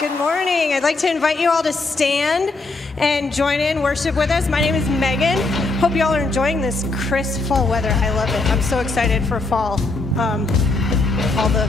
Good morning. I'd like to invite you all to stand and join in worship with us. My name is Megan. Hope you all are enjoying this crisp fall weather. I love it. I'm so excited for fall. Um, all the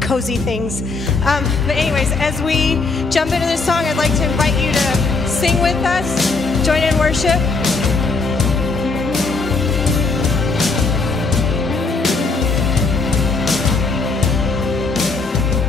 cozy things. Um, but, anyways, as we jump into this song, I'd like to invite you to sing with us, join in worship.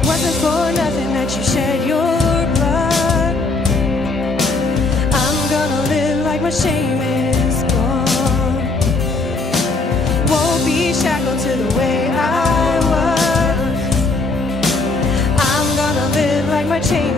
wasn't for nothing that you shared. my shame is gone. Won't be shackled to the way I was. I'm gonna live like my chains.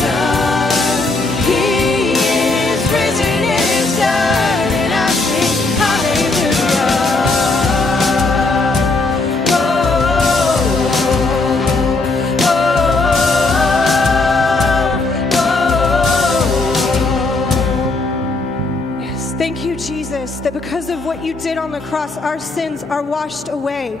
washed away.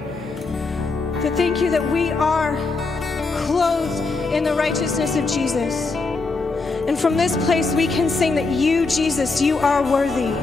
To thank you that we are clothed in the righteousness of Jesus. And from this place, we can sing that you, Jesus, you are worthy.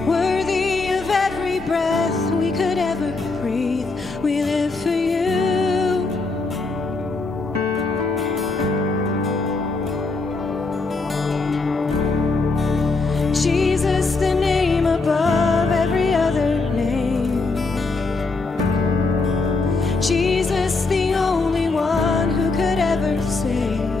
day.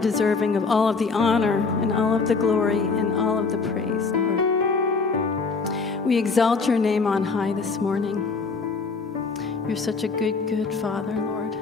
deserving of all of the honor and all of the glory and all of the praise, Lord. We exalt your name on high this morning. You're such a good, good Father, Lord.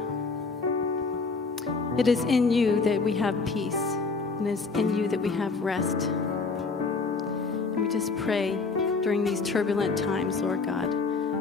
It is in you that we have peace, and it is in you that we have rest. And we just pray during these turbulent times, Lord God,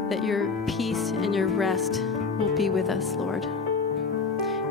that your peace and your rest will be with us, Lord.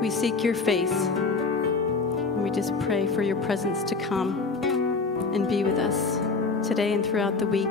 We seek your face for your presence to come and be with us today and throughout the week.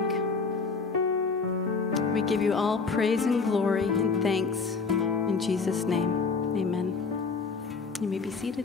We give you all praise and glory and thanks in Jesus' name. Amen. You may be seated.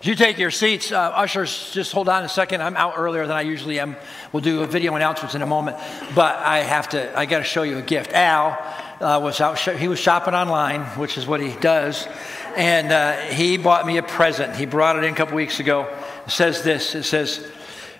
You take your seats, uh, ushers, just hold on a second. I'm out earlier than I usually am. We'll do a video announcements in a moment, but I have to. I got to show you a gift. Al uh, was out. He was shopping online, which is what he does, and uh, he bought me a present. He brought it in a couple weeks ago. It says this. It says,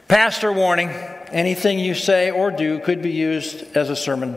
"Pastor warning: Anything you say or do could be used as a sermon."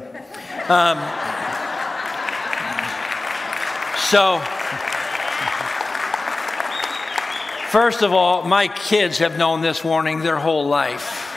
Um, so. First of all, my kids have known this warning their whole life.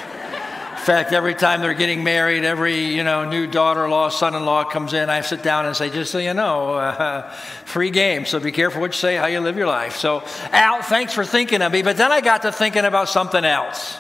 In fact, every time they're getting married, every you know new daughter-in-law, son-in-law comes in, I sit down and say, just so you know, uh, free game. So be careful what you say, how you live your life. So, Al, thanks for thinking of me. But then I got to thinking about something else.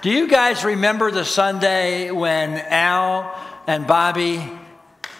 Do you guys remember the Sunday when Al and Bobby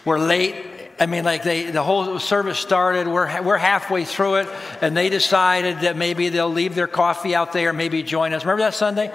were late I mean, like they, the whole service started, we're, we're halfway through it, and they decided that maybe they'll leave their coffee out there, maybe join us. Remember that Sunday?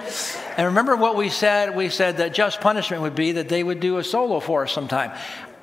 And remember what we said? We said that just punishment would be that they would do a solo for us sometime.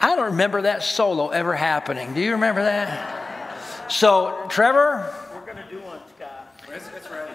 I don't remember that solo ever happening. Do you remember that? So, Trevor? We're going to do one, Scott. It's, it's ready.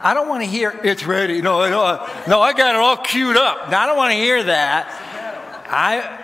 I don't want to hear, it's ready. No, no, no, I got it all queued up. Now, I don't want to hear that. I,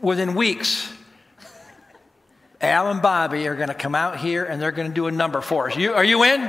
within weeks, Al and Bobby are going to come out here and they're going to do a number for us. You, are you in?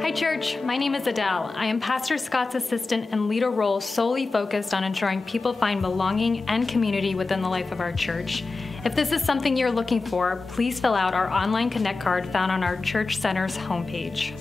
Hi, church. My name is Adele. I am Pastor Scott's assistant and lead a role solely focused on ensuring people find belonging and community within the life of our church. If this is something you're looking for, please fill out our online Connect card found on our Church Center's homepage.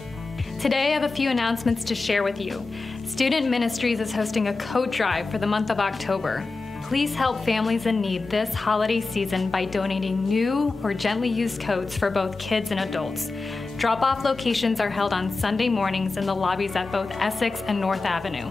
Today, I have a few announcements to share with you. Student Ministries is hosting a coat drive for the month of October. Please help families in need this holiday season by donating new or gently used coats for both kids and adults. Drop off locations are held on Sunday mornings in the lobbies at both Essex and North Avenue.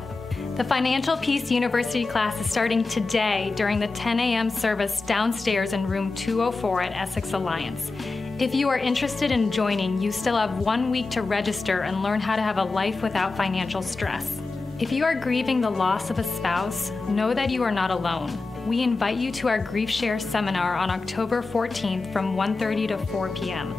The Financial Peace University class is starting today during the 10 a.m. service downstairs in room 204 at Essex Alliance. If you are interested in joining, you still have one week to register and learn how to have a life without financial stress. If you are grieving the loss of a spouse, know that you are not alone. We invite you to our Grief Share seminar on October 14th from 1:30 to 4 p.m.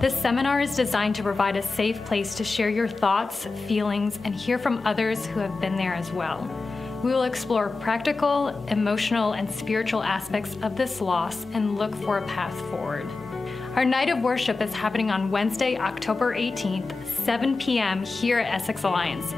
This seminar is designed to provide a safe place to share your thoughts, feelings, and hear from others who have been there as well. We will explore practical, emotional, and spiritual aspects of this loss and look for a path forward. Our night of worship is happening on Wednesday, October 18th, 7 p.m., here at Essex Alliance.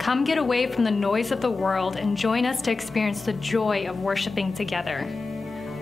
Come get away from the noise of the world and join us to experience the joy of worshiping together.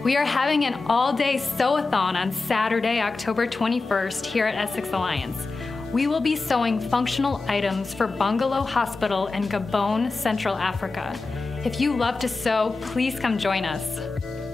We are having an all day sew-a-thon on Saturday, October 21st here at Essex Alliance. We will be sewing functional items for Bongolo Hospital in Gabon, Central Africa. If you love to sew, please come join us.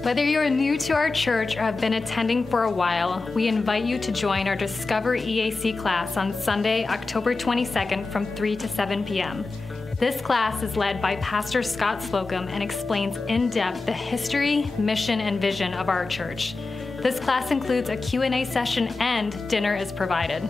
Whether you're new to our church or have been attending for a while, we invite you to join our Discover EAC class on Sunday, October 22nd from 3 to 7 p.m. This class is led by Pastor Scott Slocum and explains in depth the history, mission, and vision of our church. This class includes a Q&A session and dinner is provided.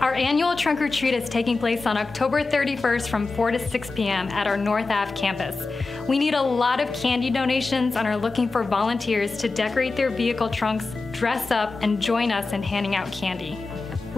Our annual trunk or treat is taking place on October 31st from 4 to 6 p.m. at our North Ave campus. We need a lot of candy donations and are looking for volunteers to decorate their vehicle trunks, dress up, and join us in handing out candy.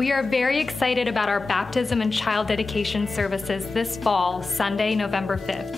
We are very excited about our baptism and child dedication services this fall, Sunday, November 5th.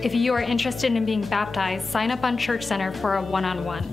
If you are interested in being baptized, sign up on Church Center for a one on one.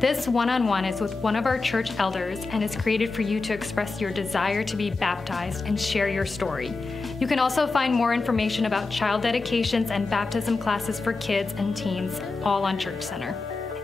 This one on one is with one of our church elders and is created for you to express your desire to be baptized and share your story. You can also find more information about child dedications and baptism classes for kids and teens, all on Church Center.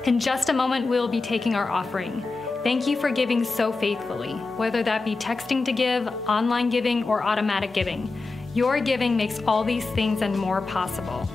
In just a moment, we'll be taking our offering. Thank you for giving so faithfully, whether that be texting to give, online giving, or automatic giving. Your giving makes all these things and more possible.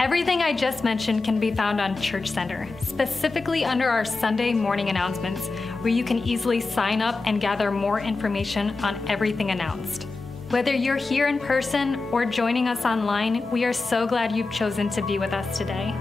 Everything I just mentioned can be found on Church Center, specifically under our Sunday morning announcements, where you can easily sign up and gather more information on everything announced. Whether you're here in person or joining us online, we are so glad you've chosen to be with us today.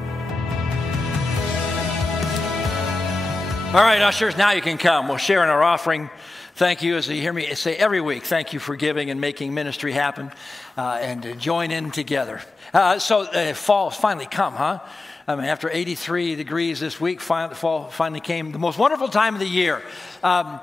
All right, ushers, now you can come. We'll share in our offering. Thank you, as you hear me say every week, thank you for giving and making ministry happen uh, and to join in together. Uh, so, uh, fall's finally come, huh? I mean, after 83 degrees this week, fall finally came. The most wonderful time of the year. Um,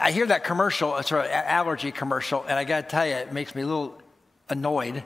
I hear that commercial, it's an allergy commercial, and I got to tell you, it makes me a little annoyed.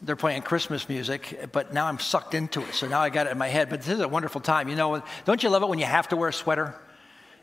They're playing Christmas music, but now I'm sucked into it. So now I got it in my head. But this is a wonderful time. You know, don't you love it when you have to wear a sweater?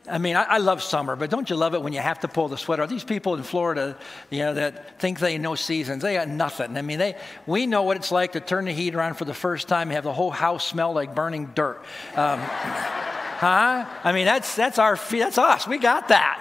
I mean, I, I, love summer, but don't you love it when you have to pull the sweater? These people in Florida, you know, that think they know seasons, they got nothing. I mean, they, we know what it's like to turn the heat around for the first time and have the whole house smell like burning dirt. Um, huh? I mean, that's, that's our, that's us. We got that.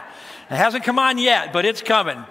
It hasn't come on yet, but it's coming.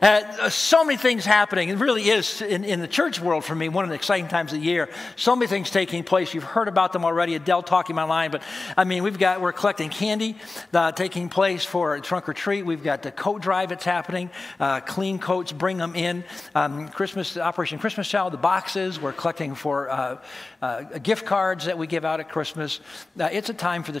Uh, so many things happening. It really is in, in, the church world for me one of the exciting times of the year. So many things taking place. You've heard about them already. Adele talking online, but I mean, we've got we're collecting candy uh, taking place for trunk or treat. We've got the coat drive that's happening. Uh, clean coats, bring them in. Um, Christmas Operation Christmas Child, the boxes. We're collecting for uh, uh, gift cards that we give out at Christmas. Uh, it's a time for the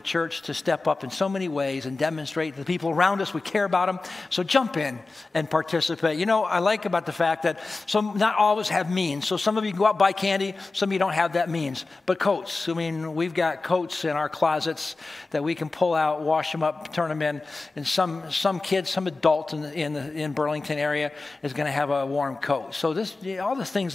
church to step up in so many ways and demonstrate to the people around us we care about them. So jump in and participate participate. You know, I like about the fact that some not always have means. So some of you go out buy candy, some of you don't have that means. But coats, I mean, we've got coats in our closets that we can pull out, wash them up, turn them in. And some some kids, some adult in in, the, in Burlington area is going to have a warm coat. So this all the things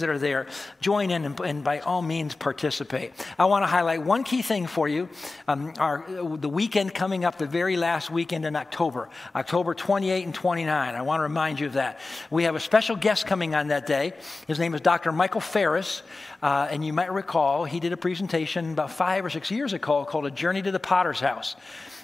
that are there, join in and, and by all means participate. I want to highlight one key thing for you. Um, our the weekend coming up, the very last weekend in October, October 28 and 29. I want to remind you of that that. We have a special guest coming on that day. His name is Dr. Michael Ferris. Uh, and you might recall he did a presentation about five or six years ago called A Journey to the Potter's House.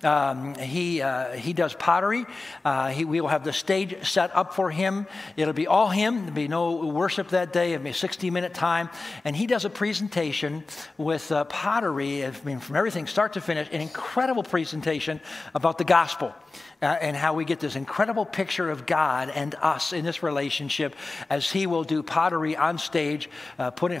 Um, he, uh, he does pottery. Uh, he, we will have the stage set up for him. It'll be all him. There'll be no worship that day. It'll be a 60 minute time. And he does a presentation with uh, pottery, I mean, from everything start to finish, an incredible presentation about the gospel uh, and how we get this incredible picture of God and us in this relationship as He will do pottery on stage, uh, putting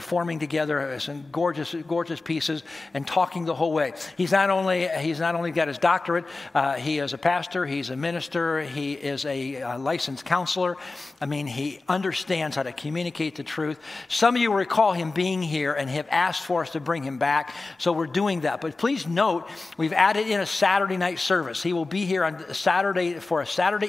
forming together some gorgeous, gorgeous pieces and talking the whole way. He's not only he's not only got his doctorate, uh, he is a pastor, he's a minister, he is a, a licensed counselor. I mean, he understands how to communicate the truth. Some of you recall him being here and have asked for us to bring him back, so we're doing that. But please note, we've added in a Saturday night service. He will be here on Saturday. For a Saturday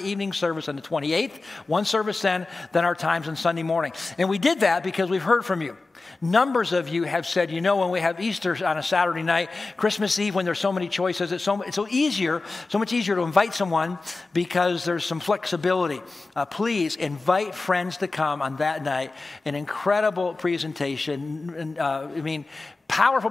evening service on the 28th, one service then, then our times on Sunday morning. And we did that because we've heard from you. Numbers of you have said, you know, when we have Easter on a Saturday night, Christmas Eve, when there's so many choices, it's so, it's so easier, so much easier to invite someone because there's some flexibility. Uh, please invite friends to come on that night. An incredible presentation. Uh, I mean, Powerful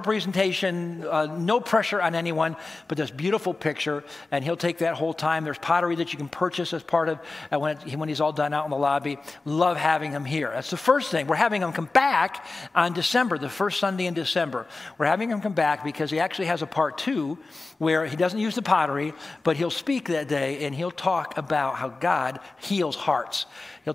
presentation, uh, no pressure on anyone, but this beautiful picture, and he'll take that whole time. There's pottery that you can purchase as part of uh, when, it, when he's all done out in the lobby. Love having him here. That's the first thing. We're having him come back on December, the first Sunday in December. We're having him come back because he actually has a part two where he doesn't use the pottery, but he'll speak that day and he'll talk about how God heals hearts. He'll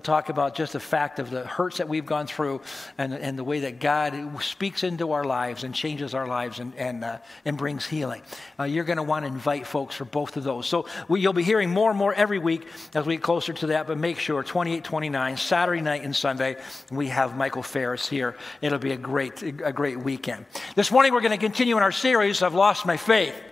talk about just the fact of the hurts that we've gone through and, and the way that God speaks into our lives and changes our lives and, and, uh, and brings healing. Uh, you're going to want to invite folks for both of those. So we, you'll be hearing more and more every week as we get closer to that, but make sure 28, 29, Saturday night and Sunday, we have Michael Ferris here. It'll be a great, a great weekend. This morning, we're going to continue in our series, I've Lost My Faith.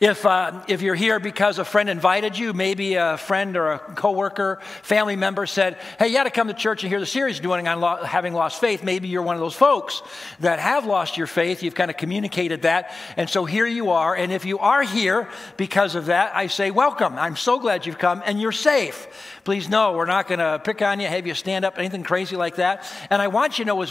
If, uh, if you're here because a friend invited you, maybe a friend or a coworker, family member said, hey, you got to come to church and hear the series doing on lo- having lost faith. Maybe you're one of those folks that have lost your faith. You've kind of communicated that. And so here you are. And if you are here because of that, I say, welcome. I'm so glad you've come and you're safe. Please know we're not going to pick on you, have you stand up, anything crazy like that. And I want you to know as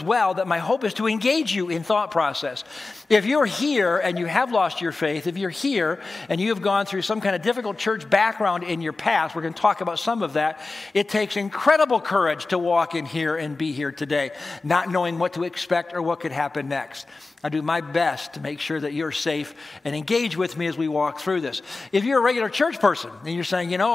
well that my hope is to engage you in thought process. If you're here and you have lost your faith, if you're here and you have gone through some kind of difficult church background in your past, we're going to talk about some of that. It takes incredible courage to walk in here and be here today, not knowing what to expect or what could happen next. I do my best to make sure that you're safe and engage with me as we walk through this. If you're a regular church person and you're saying, you know,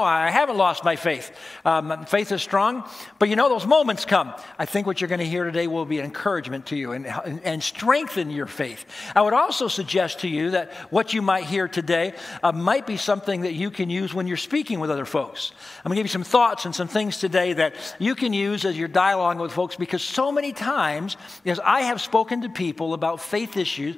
I haven't lost my faith, um, faith is strong, but you know, those moments come. I think what you're going to hear today will be an encouragement to you and, and strengthen your faith. I would also suggest to you that what you might hear today uh, might be something that you can use when you're speaking with other folks. I'm going to give you some thoughts and some things today that you can use as you're dialoguing with folks because so many times, as I have spoken to people about faith issues,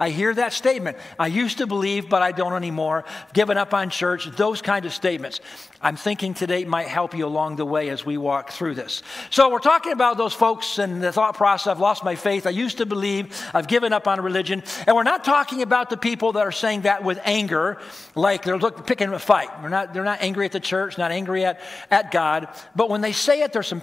I hear that statement. I used to believe, but I don't anymore. Given up on church, those kind of statements. I'm thinking today might help you along the way as we walk through this. So we're talking about those folks and the thought process, I've lost my faith, I used to believe, I've given up on religion. And we're not talking about the people that are saying that with anger, like they're look, picking a fight. We're not, they're not angry at the church, not angry at, at God. But when they say it, there's some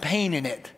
pain in it.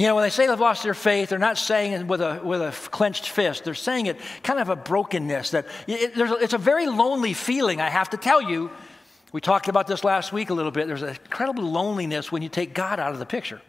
You know, when they say they've lost their faith, they're not saying it with a, with a clenched fist. They're saying it kind of a brokenness that it, it's a very lonely feeling, I have to tell you. We talked about this last week a little bit. There's an incredible loneliness when you take God out of the picture.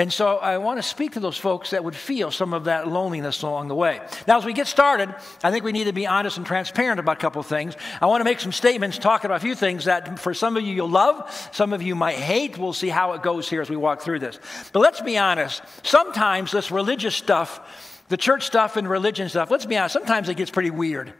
And so I want to speak to those folks that would feel some of that loneliness along the way. Now, as we get started, I think we need to be honest and transparent about a couple of things. I want to make some statements talking about a few things that for some of you you'll love, some of you might hate. We'll see how it goes here as we walk through this. But let's be honest, sometimes this religious stuff, the church stuff and religion stuff, let's be honest, sometimes it gets pretty weird.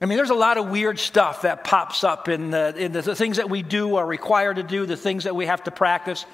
I mean, there's a lot of weird stuff that pops up in, the, in the, the things that we do are required to do, the things that we have to practice.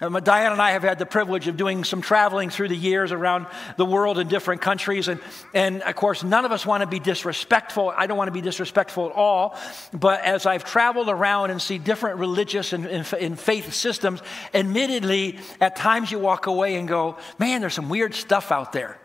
Um, Diane and I have had the privilege of doing some traveling through the years around the world in different countries. And, and of course, none of us want to be disrespectful. I don't want to be disrespectful at all. But as I've traveled around and see different religious and, and, and faith systems, admittedly, at times you walk away and go, man, there's some weird stuff out there.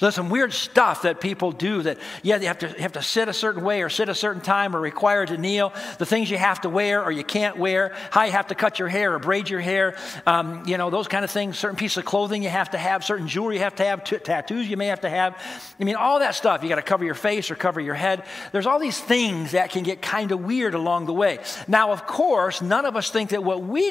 So there's some weird stuff that people do that, yeah, you have to, have to sit a certain way or sit a certain time or required to kneel. The things you have to wear or you can't wear, how you have to cut your hair or braid your hair, um, you know, those kind of things. Certain pieces of clothing you have to have, certain jewelry you have to have, t- tattoos you may have to have. I mean, all that stuff. You got to cover your face or cover your head. There's all these things that can get kind of weird along the way. Now, of course, none of us think that what we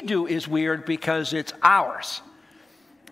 do is weird because it's ours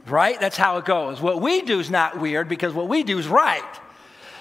right? That's how it goes. What we do is not weird because what we do is right.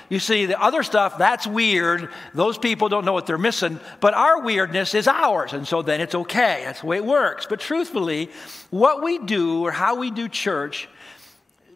You see, the other stuff, that's weird. Those people don't know what they're missing, but our weirdness is ours, and so then it's okay. That's the way it works. But truthfully, what we do or how we do church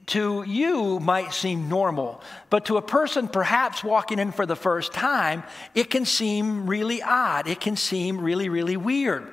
to you might seem normal, but to a person perhaps walking in for the first time, it can seem really odd. It can seem really, really weird.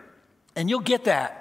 And you'll get that.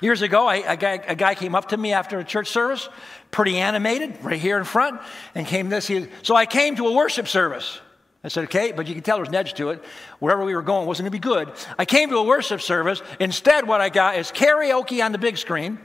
Years ago, I, a, guy, a, guy, came up to me after a church service, pretty animated, right here in front, and came this. He, so I came to a worship service. I said, okay, but you can tell there was an edge to it. Wherever we were going wasn't going to be good. I came to a worship service. Instead, what I got is karaoke on the big screen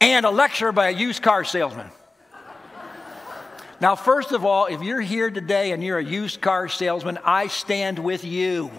and a lecture by a used car salesman. Now, first of all, if you're here today and you're a used car salesman, I stand with you.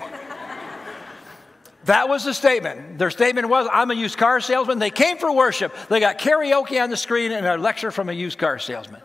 That was the statement. Their statement was, I'm a used car salesman. They came for worship. They got karaoke on the screen and a lecture from a used car salesman.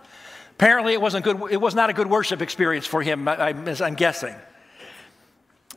Apparently, it wasn't good. It was not a good worship experience for him. I, am guessing.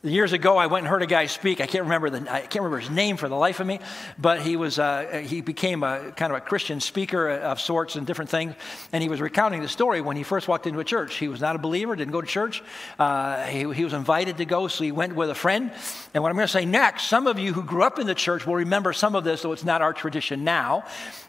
Years ago, I went and heard a guy speak. I can't remember the I can't remember his name for the life of me, but he was uh, he became a kind of a Christian speaker of sorts and different things. And he was recounting the story when he first walked into a church. He was not a believer, didn't go to church. Uh, he, he was invited to go, so he went with a friend. And what I'm going to say next, some of you who grew up in the church will remember some of this, though it's not our tradition now.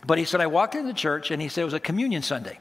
But he said I walked into the church, and he said it was a communion Sunday.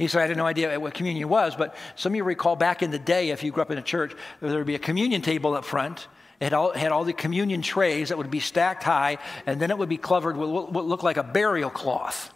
He said, I had no idea what communion was, but some of you recall back in the day, if you grew up in a church, there would be a communion table up front. It had all, had all the communion trays that would be stacked high, and then it would be covered with what looked like a burial cloth.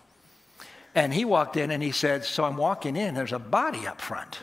And he walked in and he said, So I'm walking in, there's a body up front.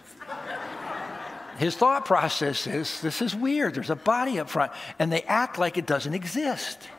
His thought process is, This is weird, there's a body up front. And they act like it doesn't exist.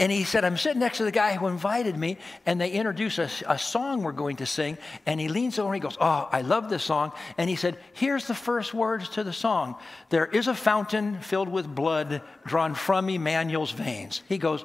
And he said, I'm sitting next to the guy who invited me, and they introduce a, a song we're going to sing. And he leans over and he goes, Oh, I love this song. And he said, Here's the first words to the song There is a fountain filled with blood drawn from Emmanuel's veins. He goes,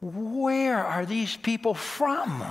Where are these people from?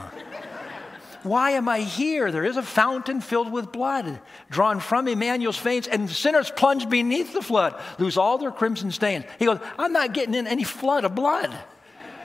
Why am I here? There is a fountain filled with blood drawn from Emmanuel's veins, and sinners plunge beneath the flood, lose all their crimson stains. He goes, I'm not getting in any flood of blood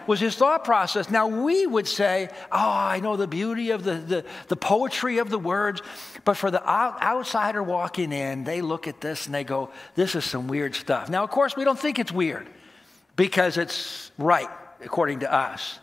was his thought process. Now, we would say, Oh, I know the beauty of the, the, the poetry of the words. But for the out, outsider walking in, they look at this and they go, This is some weird stuff. Now, of course, we don't think it's weird because it's right, according to us.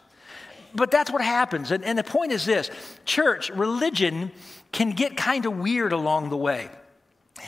But that's what happens. And, and the point is this church, religion can get kind of weird along the way.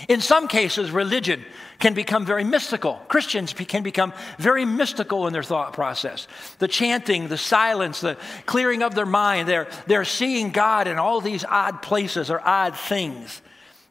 In some cases, religion can become very mystical. Christians can become very mystical in their thought process. The chanting, the silence, the clearing of their mind, they're, they're seeing God in all these odd places or odd things.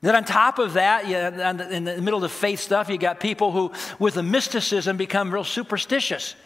Then, on top of that, in the middle of the faith stuff, you got people who, with the mysticism, become real superstitious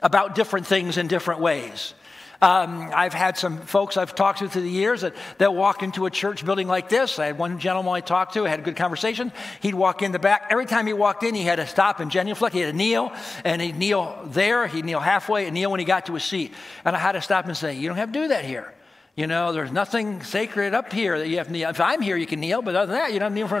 about different things in different ways. Um, I've had some folks I've talked to through the years that, that walk into a church building like this. I had one gentleman I talked to, I had a good conversation. He'd walk in the back. Every time he walked in, he had to stop and genuflect. He had to kneel, and he'd kneel there, he'd kneel halfway, and kneel when he got to his seat. And I had to stop and say, You don't have to do that here. You know, there's nothing sacred up here that you have to kneel. If I'm here, you can kneel, but other than that, you don't kneel for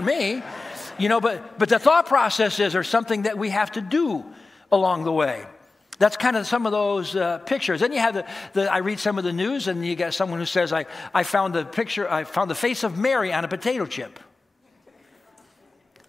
me. You know, but, but the thought process is there's something that we have to do along the way. That's kind of some of those uh, pictures. Then you have the, the, I read some of the news, and you get someone who says, I, I found the picture, I found the face of Mary on a potato chip.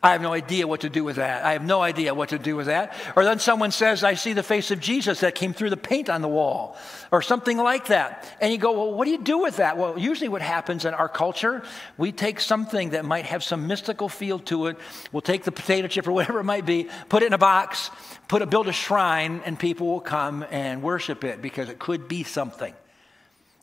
I have no idea what to do with that. I have no idea what to do with that. Or then someone says, I see the face of Jesus that came through the paint on the wall, or something like that. And you go, Well, what do you do with that? Well, usually what happens in our culture, we take something that might have some mystical feel to it. We'll take the potato chip or whatever it might be, put it in a box, put a, build a shrine, and people will come and worship it because it could be something.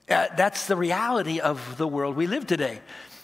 Uh, that's the reality of the world we live today.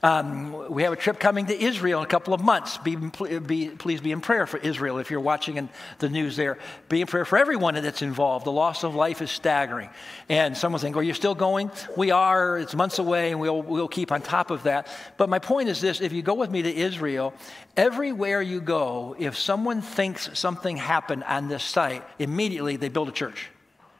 Um, we have a trip coming to Israel in a couple of months. Be, be, please be in prayer for Israel if you're watching in the news there. Be in prayer for everyone that's involved. The loss of life is staggering. And someone's saying, Are you still going? We are. It's months away, and we'll, we'll keep on top of that. But my point is this if you go with me to Israel, everywhere you go, if someone thinks something happened on this site, immediately they build a church.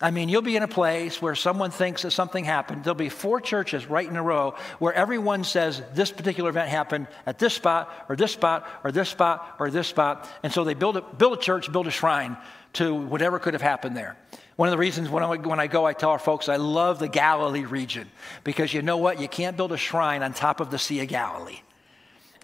I mean, you'll be in a place where someone thinks that something happened. There'll be four churches right in a row where everyone says this particular event happened at this spot, or this spot, or this spot, or this spot. And so they build a, build a church, build a shrine to whatever could have happened there. One of the reasons when I, when I go, I tell our folks I love the Galilee region because you know what? You can't build a shrine on top of the Sea of Galilee.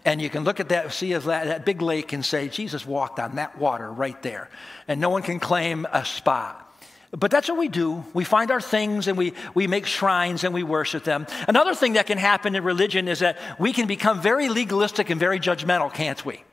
And you can look at that sea of that, that big lake and say, Jesus walked on that water right there. And no one can claim a spot. But that's what we do. We find our things and we, we make shrines and we worship them. Another thing that can happen in religion is that we can become very legalistic and very judgmental, can't we?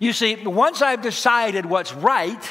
You see, once I've decided what's right,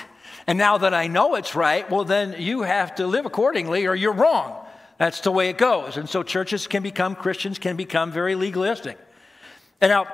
and now that I know it's right, well, then you have to live accordingly or you're wrong. That's the way it goes. And so churches can become, Christians can become very legalistic. And now,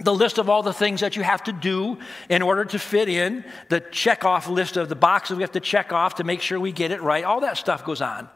the list of all the things that you have to do in order to fit in, the check off list of the boxes we have to check off to make sure we get it right, all that stuff goes on.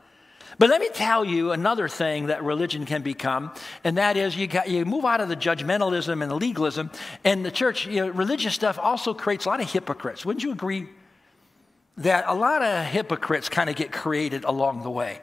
But let me tell you another thing that religion can become, and that is you, got, you move out of the judgmentalism and the legalism, and the church, you know, religious stuff also creates a lot of hypocrites. Wouldn't you agree that a lot of hypocrites kind of get created along the way?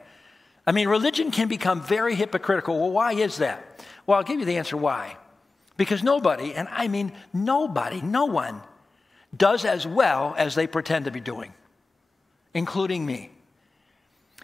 I mean, religion can become very hypocritical. Well, why is that? Well, I'll give you the answer why. Because nobody, and I mean nobody, no one, does as well as they pretend to be doing, including me.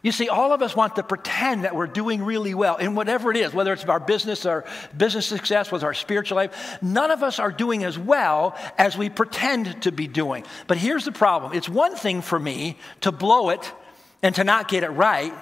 You see, all of us want to pretend that we're doing really well in whatever it is, whether it's our business or business success, with our spiritual life. None of us are doing as well as we pretend to be doing. But here's the problem it's one thing for me to blow it and to not get it right.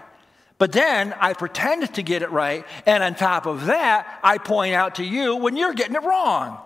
But then I pretend to get it right, and on top of that, I point out to you when you're getting it wrong.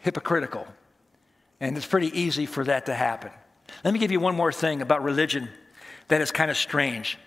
Hypocritical. And it's pretty easy for that to happen. Let me give you one more thing about religion that is kind of strange.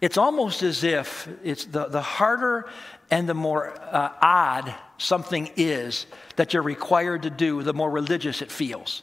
It's almost as if it's the, the harder and the more uh, odd something is that you're required to do, the more religious it feels.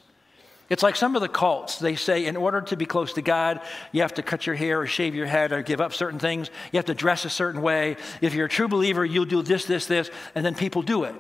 It's like some of the cults. They say in order to be close to God, you have to cut your hair or shave your head or give up certain things. You have to dress a certain way. If you're a true believer, you'll do this, this, this, and then people do it.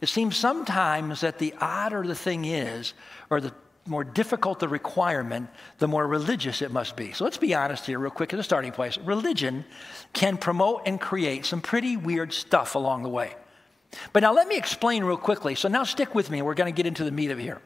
It seems sometimes that the odder the thing is, or the more difficult the requirement, the more religious it must be. So let's be honest here, real quick, as a starting place. Religion can promote and create some pretty weird stuff along the way. But now let me explain real quickly. So now stick with me, we're going to get into the meat of it here.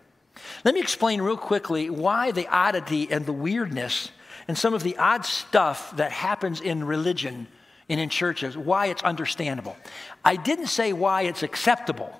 Let me explain real quickly why the oddity and the weirdness and some of the odd stuff that happens in religion and in churches, why it's understandable. I didn't say why it's acceptable.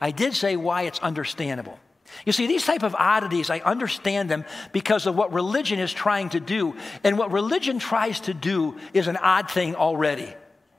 I did say why it's understandable. You see, these type of oddities, I understand them because of what religion is trying to do. And what religion tries to do is an odd thing already.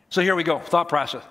So here we go, thought process.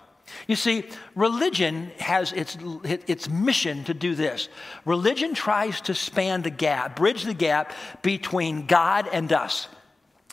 You see, religion has its, its mission to do this. Religion tries to span the gap, bridge the gap between God and us.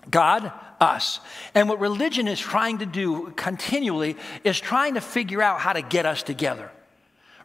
God, us. And what religion is trying to do continually is trying to figure out how to get us together.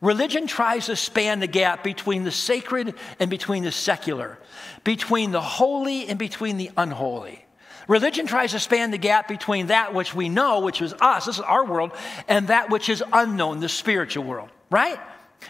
Religion tries to span the gap between the sacred and between the secular, between the holy and between the unholy. Religion tries to span the gap between that which we know, which is us, this is our world, and that which is unknown, the spiritual world, right?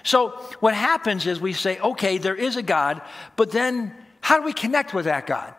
So what happens is we say, okay, there is a God, but then how do we connect with that God?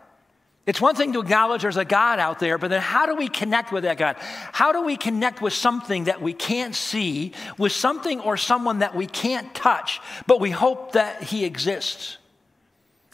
It's one thing to acknowledge there's a God out there, but then how do we connect with that God? How do we connect with something that we can't see, with something or someone that we can't touch, but we hope that He exists?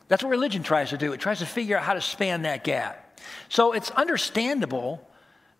That's what religion tries to do. It tries to figure out how to span that gap. So it's understandable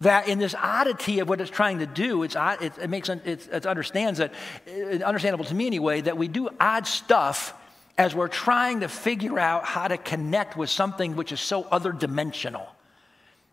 that in this oddity of what it's trying to do, it's, it, it makes it, it understands that, it's understandable to me anyway, that we do odd stuff as we're trying to figure out how to connect with something which is so other dimensional.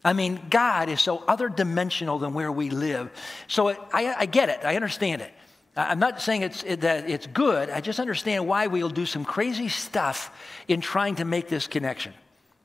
I mean, God is so other dimensional than where we live. So it, I, I, get it, I understand it. I'm not saying it's, it, that it's good, I just understand why we'll do some crazy stuff in trying to make this connection.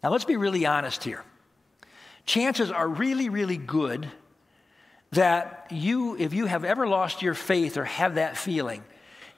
Now, let's be really honest here. Chances are really, really good that you, if you have ever lost your faith or have that feeling,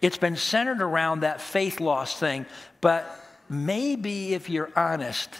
it's been centered around that faith loss thing, but maybe if you're honest,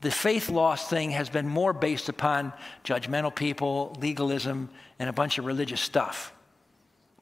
the faith loss thing has been more based upon judgmental people, legalism, and a bunch of religious stuff.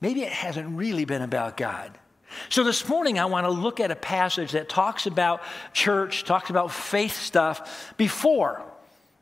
Maybe it hasn't really been about God. So this morning, I want to look at a passage that talks about church, talks about faith stuff before,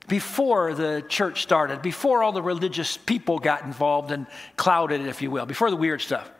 before the church started, before all the religious people got involved and clouded if you will, before the weird stuff.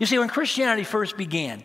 You see, when Christianity first began,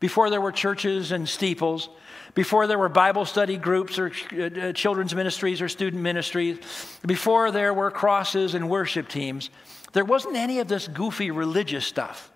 before there were churches and steeples, before there were Bible study groups or uh, children's ministries or student ministries, before there were crosses and worship teams, there wasn't any of this goofy religious stuff.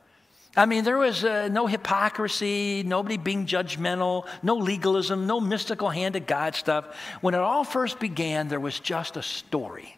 I mean, there was uh, no hypocrisy, nobody being judgmental, no legalism, no mystical hand of God stuff. When it all first began, there was just a story.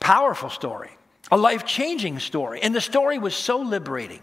Powerful story a life changing story. And the story was so liberating.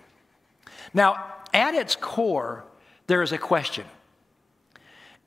Now, at its core, there is a question.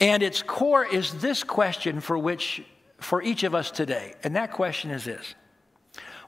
And its core is this question for which, for each of us today. And that question is this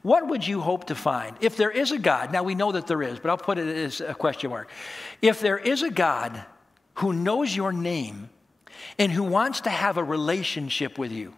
What would you hope to find? If there is a God, now we know that there is, but I'll put it as a question mark. If there is a God who knows your name and who wants to have a relationship with you,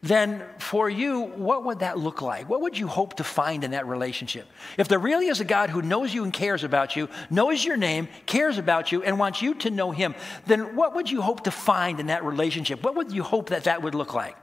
then for you, what would that look like? What would you hope to find in that relationship? If there really is a God who knows you and cares about you, knows your name, cares about you, and wants you to know him, then what would you hope to find in that relationship? What would you hope that that would look like?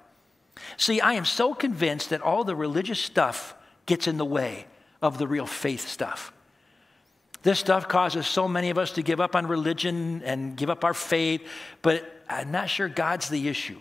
See, I am so convinced that all the religious stuff gets in the way of the real faith stuff. This stuff causes so many of us to give up on religion and give up our faith, but I'm not sure God's the issue.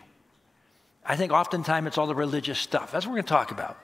I think oftentimes it's all the religious stuff. That's what we're going to talk about.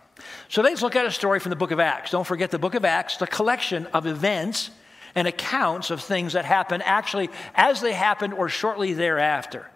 So let's look at a story from the book of Acts. Don't forget the book of Acts, the collection of events and accounts of things that happened actually as they happened or shortly thereafter.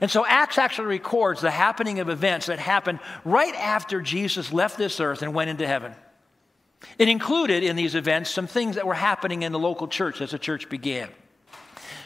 And so Acts actually records the happening of events that happened right after Jesus left this earth and went into heaven. It included in these events some things that were happening in the local church as the church began.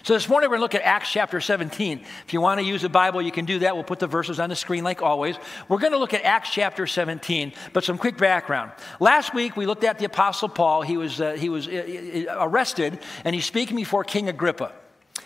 So this morning we're going to look at Acts chapter 17. If you want to use a Bible, you can do that. We'll put the verses on the screen like always. We're going to look at Acts chapter 17, but some quick background. Last week we looked at the Apostle Paul. He was, uh, he was uh, uh arrested and he's speaking before King Agrippa.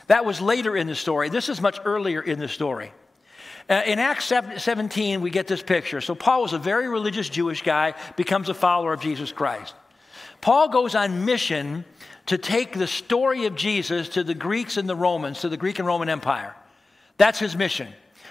That was later in the story. This is much earlier in the story. Uh, in Acts 17, we get this picture. So, Paul was a very religious Jewish guy, becomes a follower of Jesus Christ. Paul goes on mission to take the story of Jesus to the Greeks and the Romans, to the Greek and Roman Empire. That's his mission.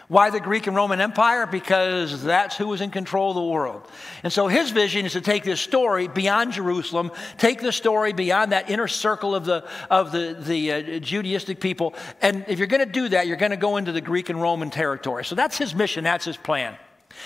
Why the Greek and Roman Empire? Because that's who was in control of the world. And so his vision is to take this story beyond Jerusalem, take the story beyond that inner circle of the, of the, the uh, Judaistic people. And if you're going to do that, you're going to go into the Greek and Roman territory. So that's his mission, that's his plan.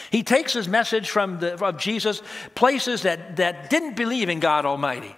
He takes his message from the, of Jesus places that, that didn't believe in God Almighty.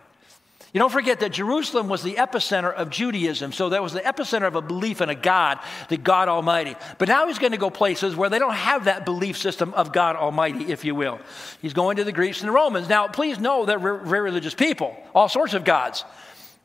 You don't forget that Jerusalem was the epicenter of Judaism. So that was the epicenter of a belief in a God, the God Almighty. But now he's going to go places where they don't have that belief system of God Almighty, if you will. He's going to the Greeks and the Romans. Now, please know they're very religious people, all sorts of gods,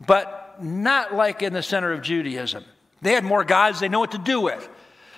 but not like in the center of Judaism. They had more gods they know what to do with.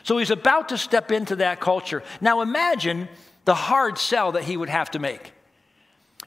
So he's about to step into that culture. Now imagine the hard sell that he would have to make.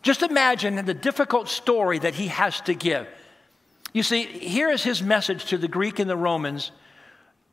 Just imagine the difficult story that he has to give. You see, here is his message to the Greek and the Romans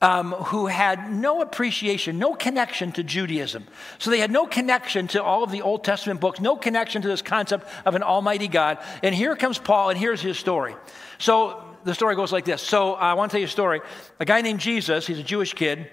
um, who had no appreciation, no connection to Judaism. So they had no connection to all of the Old Testament books, no connection to this concept of an almighty God. And here comes Paul, and here's his story. So the story goes like this. So I want to tell you a story. A guy named Jesus, he's a Jewish kid.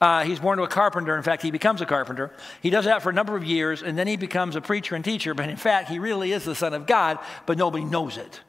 Uh, he's born to a carpenter. In fact, he becomes a carpenter. He does that for a number of years, and then he becomes a preacher and teacher. But in fact, he really is the Son of God, but nobody knows it.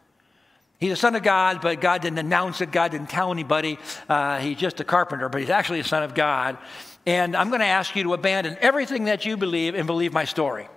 He's a son of God, but God didn't announce it. God didn't tell anybody. Uh, he's just a carpenter, but he's actually a son of God. And I'm going to ask you to abandon everything that you believe and believe my story.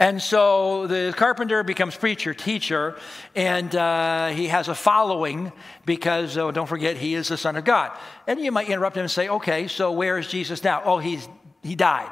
And so the carpenter becomes preacher, teacher, and uh, he has a following because, oh, don't forget, he is the Son of God. And you might interrupt him and say, okay, so where is Jesus now? Oh, he's, he died.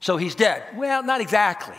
So he's dead. Well, not exactly.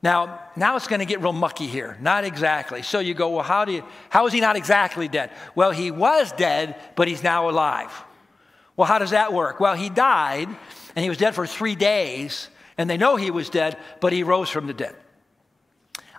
Now, now it's going to get real mucky here. Not exactly. So you go, well, how, do you, how is he not exactly dead? Well, he was dead, but he's now alive. Well, how does that work? Well, he died, and he was dead for three days and they know he was dead, but he rose from the dead.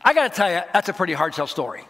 I got to tell you, that's a pretty hard sell story.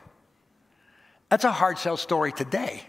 That's a hard sell story today.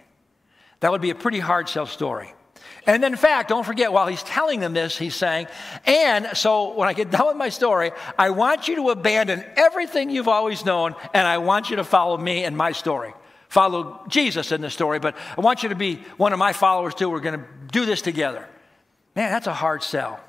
That would be a pretty hard sell story. And in fact, don't forget, while he's telling them this, he's saying, and so when I get done with my story, I want you to abandon everything you've always known, and I want you to follow me and my story. Follow Jesus in the story, but I want you to be one of my followers too. We're going to do this together. Man, that's a hard sell.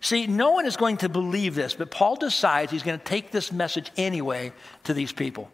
See, no one is going to believe this, but Paul decides he's going to take this message anyway to these people.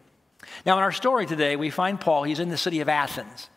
Now, in our story today, we find Paul, he's in the city of Athens.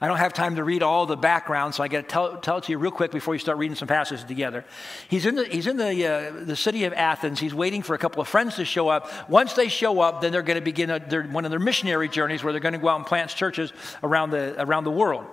I don't have time to read all the background, so I got to tell, tell it to you real quick before we start reading some passages together. He's in the, he's in the, uh, the city of Athens. He's waiting for a couple of friends to show up. Once they show up, then they're going to begin a, one of their missionary journeys where they're going to go out and plant churches around the, around the world.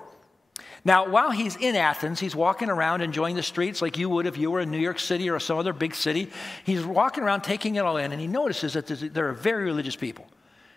Now, while he's in Athens, he's walking around enjoying the streets like you would if you were in New York City or some other big city. He's walking around taking it all in, and he notices that there are very religious people.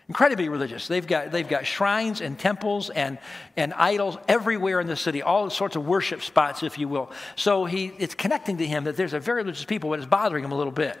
Incredibly religious. They've got, they've got shrines and temples and, and idols everywhere in the city, all sorts of worship spots, if you will. So he, it's connecting to him that there's a very religious people, but it's bothering him a little bit.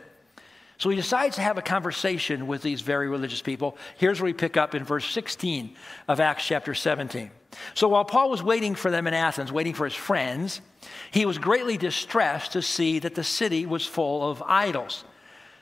So he decides to have a conversation with these very religious people. Here's where we pick up in verse 16 of Acts chapter 17. So while Paul was waiting for them in Athens, waiting for his friends, he was greatly distressed to see that the city was full of idols.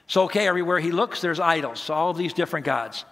So, okay, everywhere he looks, there's idols, so all of these different gods.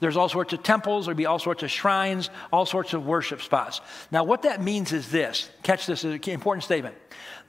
There's all sorts of temples, there'd be all sorts of shrines, all sorts of worship spots. Now, what that means is this catch this, is an important statement.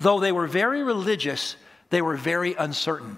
Though they were very religious, they were very uncertain.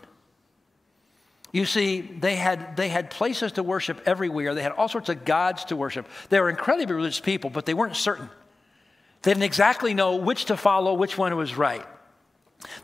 You see, they had, they had places to worship everywhere. They had all sorts of gods to worship. They were incredibly religious people, but they weren't certain. They didn't exactly know which to follow, which one was right.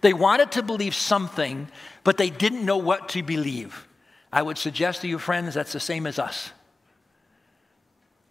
They wanted to believe something, but they didn't know what to believe. I would suggest to you, friends, that's the same as us.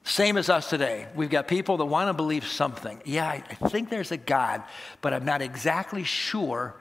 Same as us today. We've got people that want to believe something. Yeah, I think there's a God, but I'm not exactly sure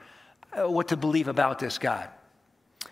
uh, what to believe about this God.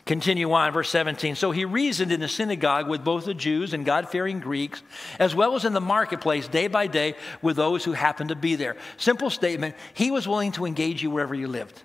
Continue on, verse 17. So he reasoned in the synagogue with both the Jews and God fearing Greeks, as well as in the marketplace day by day with those who happened to be there. Simple statement he was willing to engage you wherever you lived.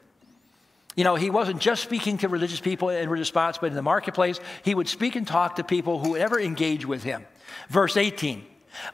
You know, he wasn't just speaking to religious people in spots, but in the marketplace, he would speak and talk to people who would ever engage with him. Verse 18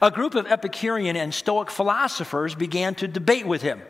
A group of Epicurean and Stoic philosophers began to debate with him.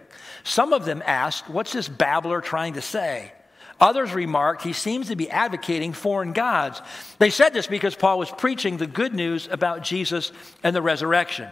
Some of them asked, What's this babbler trying to say? Others remarked he seems to be advocating foreign gods. They said this because Paul was preaching the good news about Jesus and the resurrection.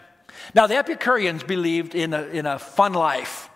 Now, the Epicureans believed in a, in a fun life.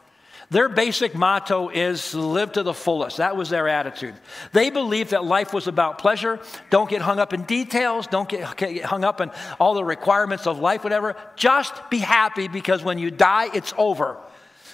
Their basic motto is live to the fullest. That was their attitude. They believed that life was about pleasure. Don't get hung up in details. Don't get, get hung up in all the requirements of life, whatever. Just be happy because when you die, it's over.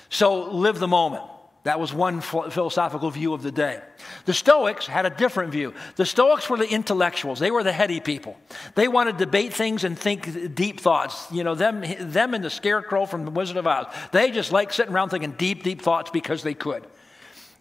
So live the moment. That was one philosophical view of the day. The Stoics had a different view. The Stoics were the intellectuals, they were the heady people. They wanted to debate things and think deep thoughts. You know, them, them and the scarecrow from The Wizard of Oz. They just liked sitting around thinking deep, deep thoughts because they could.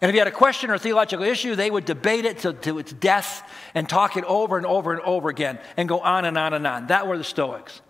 And if you had a question or a theological issue, they would debate it to, to its death and talk it over and over and over again and go on and on and on. That were the Stoics.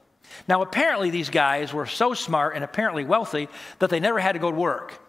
Now, apparently, these guys were so smart and apparently wealthy that they never had to go to work.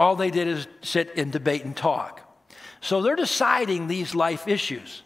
All they did is sit and debate and talk. So they're deciding these life issues.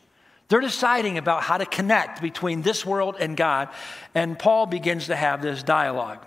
They're deciding about how to connect between this world and God. And Paul begins to have this dialogue.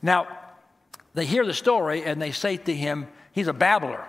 Now, they hear the story and they say to him, He's a babbler.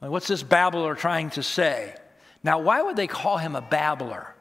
What's this babbler trying to say? Now, why would they call him a babbler?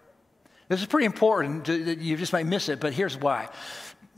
This is pretty important. You just might miss it, but here's why.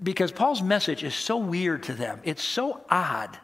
Because Paul's message is so weird to them, it's so odd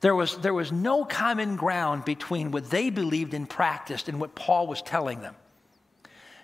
there was, there was no common ground between what they believed and practiced and what Paul was telling them.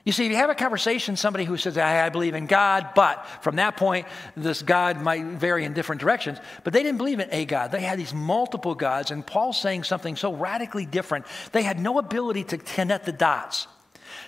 You see, if you have a conversation, somebody who says, I, I, believe in God, but from that point, this God might vary in different directions. But they didn't believe in a God. They had these multiple gods, and Paul's saying something so radically different, they had no ability to connect the dots.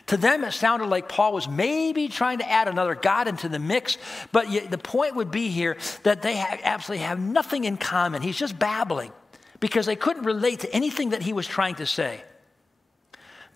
To them, it sounded like Paul was maybe trying to add another God into the mix, but the point would be here that they absolutely have nothing in common. He's just babbling because they couldn't relate to anything that he was trying to say.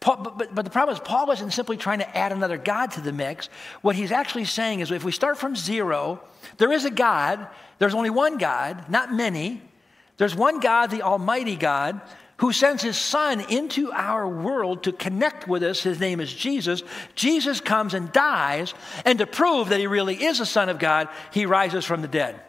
Paul, but, but, the problem is, Paul wasn't simply trying to add another God to the mix. What he's actually saying is if we start from zero, there is a God, there's only one God, not many. There's one God, the Almighty God, who sends his son into our world to connect with us. His name is Jesus. Jesus comes and dies, and to prove that he really is a son of God, he rises from the dead.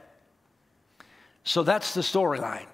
So that's the storyline.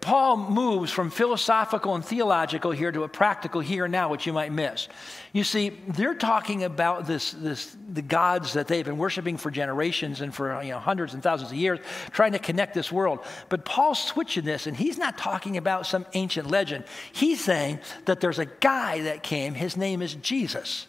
Paul moves from philosophical and theological here to a practical here and now, which you might miss. You see, they're talking about this, this, the gods that they've been worshiping for generations and for you know, hundreds and thousands of years, trying to connect this world. But Paul's switching this, and he's not talking about some ancient legend. He's saying that there's a guy that came, his name is Jesus.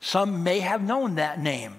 Some may have known that name.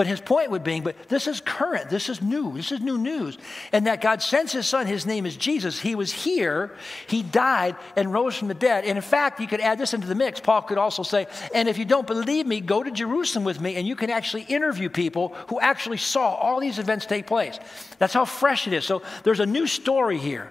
But his point would be, but this is current, this is new, this is new news. And that God sends his son, his name is Jesus. He was here, he died and rose from the dead. And in fact, you could add this into the mix. Paul could also say, and if you don't believe me, go to Jerusalem with me and you can actually interview people who actually saw all these events take place. That's how fresh it is. So there's a new story here.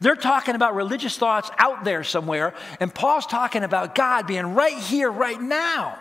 They're talking about religious thoughts out there somewhere, and Paul's talking about God being right here, right now,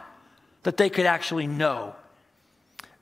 that they could actually know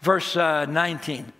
verse uh, 19.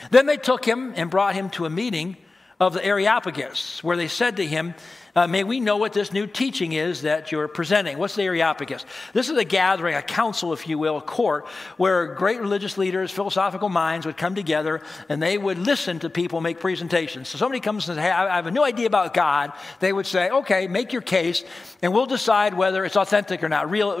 Then they took him and brought him to a meeting of the Areopagus, where they said to him, uh, May we know what this new teaching is that you're presenting. What's the Areopagus? This is a gathering, a council, if you will, a court, where great religious leaders, philosophical minds would come together and they would listen to people make presentations. So somebody comes and says, Hey, I have a new idea about God. They would say, Okay, make your case, and we'll decide whether it's authentic or not, real,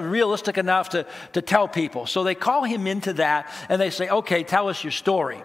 realistic enough to, to tell people. So they call him into that and they say, Okay, tell us your story.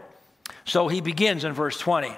So he begins in verse 20.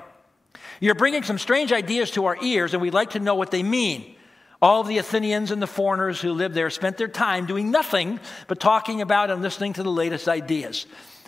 You're bringing some strange ideas to our ears, and we'd like to know what they mean. All the Athenians and the foreigners who lived there spent their time doing nothing but talking about and listening to the latest ideas.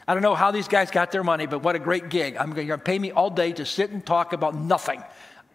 I don't know how these guys got their money, but what a great gig. I'm going to pay me all day to sit and talk about nothing.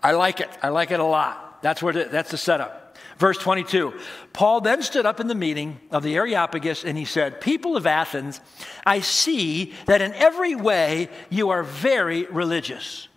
I like it. I like it a lot. That's, where the, that's the setup. Verse 22 Paul then stood up in the meeting of the Areopagus and he said, People of Athens, I see that in every way you are very religious.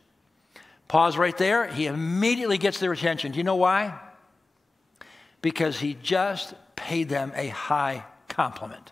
Pause right there. He immediately gets their attention. Do you know why? Because he just paid them a high compliment.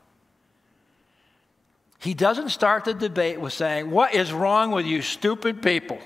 He doesn't start the debate with saying, What is wrong with you, stupid people?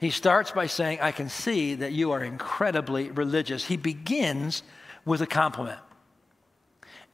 He starts by saying, I can see that you are incredibly religious. He begins with a compliment.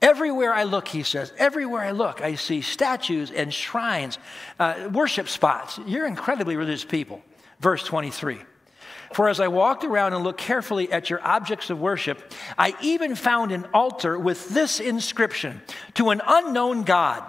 Everywhere I look, he says, everywhere I look, I see statues and shrines, uh, worship spots. You're incredibly religious people. Verse 23. For as I walked around and looked carefully at your objects of worship, I even found an altar with this inscription To an unknown God.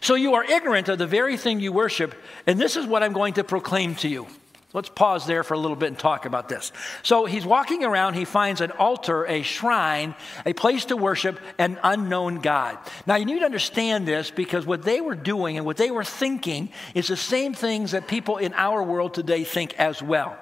So you are ignorant of the very thing you worship, and this is what I'm going to proclaim to you. Let's pause there for a little bit and talk about this. So he's walking around, he finds an altar, a shrine, a place to worship an unknown God. Now you need to understand this because what they were doing and what they were thinking is the same things that people in our world today think as well.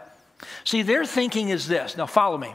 See, their thinking is this. Now follow me.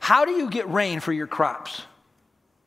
How do you get rain for your crops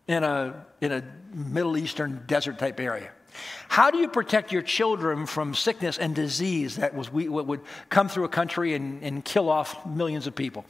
in a, in a Middle Eastern desert type area? How do you protect your children from sickness and disease that was, what would come through a country and, and kill off millions of people?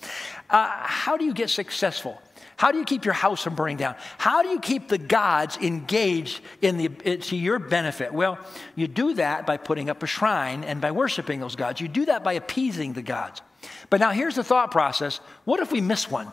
Uh, how do you get successful? How do you keep your house from burning down? How do you keep the gods engaged in the, to your benefit? Well, you do that by putting up a shrine and by worshiping those gods. You do that by appeasing the gods. But now here's the thought process what if we miss one?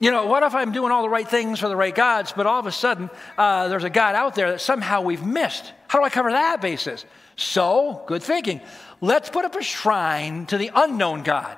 You know, what if I'm doing all the right things for the right gods, but all of a sudden uh, there's a God out there that somehow we've missed? How do I cover that basis? So, good thinking. Let's put up a shrine to the unknown God.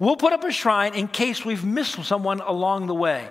We'll put up a shrine in case we've missed someone along the way.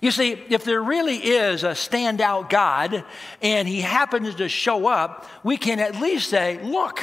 You see, if there really is a standout God and he happens to show up, we can at least say, Look,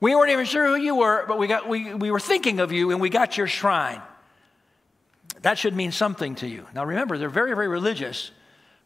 we weren't even sure who you were, but we, got, we, we were thinking of you and we got your shrine. That should mean something to you. Now remember, they're very, very religious,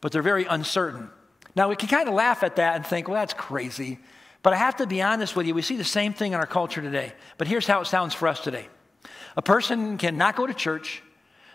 but they're very uncertain. Now we can kind of laugh at that and think, well, that's crazy. But I have to be honest with you, we see the same thing in our culture today. But here's how it sounds for us today a person can not go to church.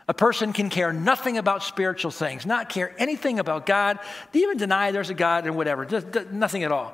A person can care nothing about spiritual things, not care anything about God, even deny there's a God and whatever, just, just nothing at all.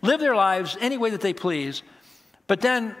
Live their lives any way that they please. But then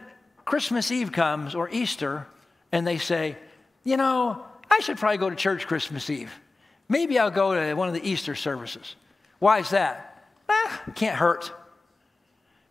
Christmas Eve comes or Easter, and they say, you know, I should probably go to church Christmas Eve. Maybe I'll go to one of the Easter services. Why is that? Ah, can't hurt.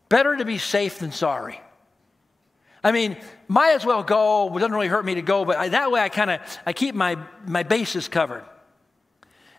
Better to be safe than sorry. I mean, might as well go. It doesn't really hurt me to go, but I, that way I kind of I keep my my bases covered.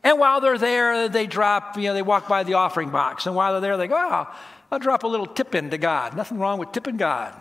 And while they're there, they drop. You know, they walk by the offering box, and while they're there, they go, "Oh, I'll drop a little tip into God." Nothing wrong with tipping God.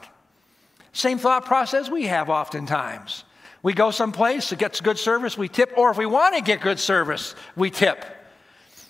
Same thought process we have oftentimes. We go someplace it gets good service, we tip, or if we want to get good service, we tip.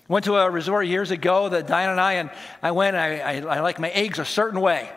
Went to a resort years ago that Diane and I, and I went, I, I, I like my eggs a certain way.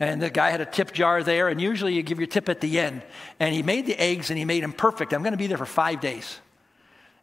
And the guy had a tip jar there, and usually you give your tip at the end. And he made the eggs and he made them perfect. I'm going to be there for five days.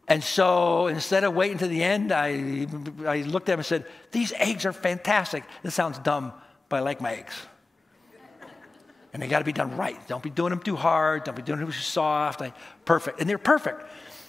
And so instead of waiting to the end, I, I looked at him and said, These eggs are fantastic. This sounds dumb, but I like my eggs. And they got to be done right. Don't be doing them too hard. Don't be doing them too soft. Perfect. And they're perfect.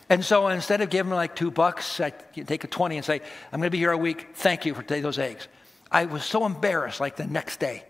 And so instead of giving them like two bucks, I take a 20 and say, I'm going to be here a week. Thank you for those eggs. I was so embarrassed like the next day.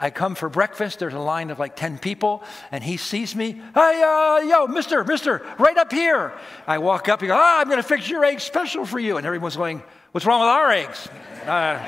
I come for breakfast. There's a line of like 10 people, and he sees me. Hey, uh, yo, mister, mister, right up here. I walk up. He goes, Ah, I'm going to fix your eggs special for you. And everyone's going, What's wrong with our eggs? Uh,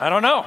I don't know.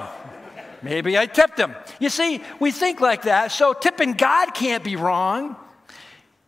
Maybe I tipped him. You see, we think like that, so tipping God can't be wrong.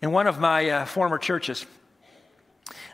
In one of my uh, former churches,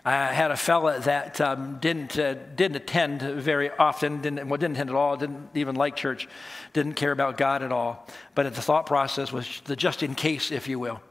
I had a fella that um, didn't, uh, didn't attend very often, didn't, well, didn't attend at all, didn't even like church, didn't care about God at all. But the thought process was the just in case, if you will.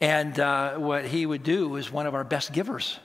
And uh, what he would do was one of our best givers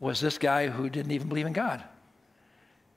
was this guy who didn't even believe in God.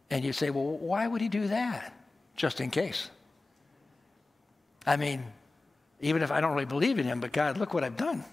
And you say, well, why would he do that? Just in case. I mean, even if I don't really believe in him, but God, look what I've done.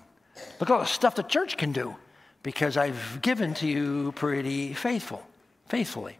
Look at all the stuff the church can do because I've given to you pretty faithful, faithfully.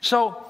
So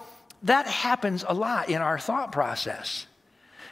that happens a lot in our thought process.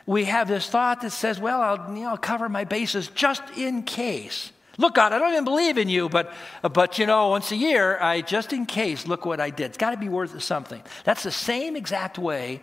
We have this thought that says, well, I'll, you know, cover my bases just in case. Look, God, I don't even believe in you, but, but you know, once a year, I just in case, look what I did. It's got to be worth something. That's the same exact way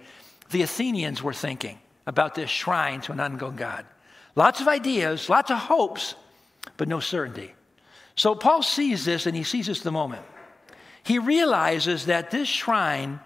the Athenians were thinking about this shrine to an unknown God. Lots of ideas, lots of hopes, but no certainty. So Paul sees this and he sees this the moment. He realizes that this shrine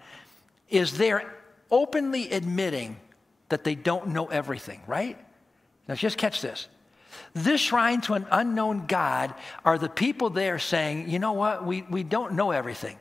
is there openly admitting that they don't know everything, right? Now just catch this. This shrine to an unknown God are the people there saying, you know what, we, we don't know everything.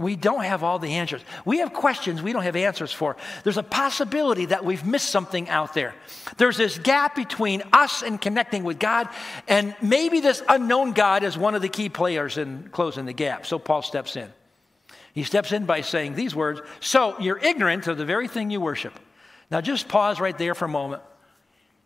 We don't have all the answers. We have questions we don't have answers for. There's a possibility that we've missed something out there. There's this gap between us and connecting with God, and maybe this unknown God is one of the key players in closing the gap. So Paul steps in. He steps in by saying these words So you're ignorant of the very thing you worship. Now just pause right there for a moment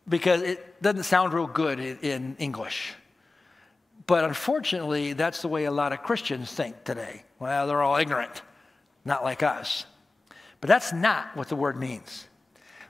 because it doesn't sound real good in, English. But unfortunately, that's the way a lot of Christians think today. Well, they're all ignorant, not like us. But that's not what the word means.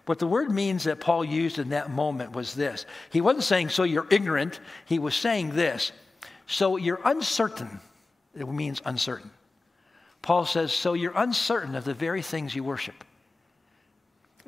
What the word means that Paul used in that moment was this. He wasn't saying, so you're ignorant. He was saying this. So you're uncertain. It means uncertain. Paul says, so you're uncertain of the very things you worship.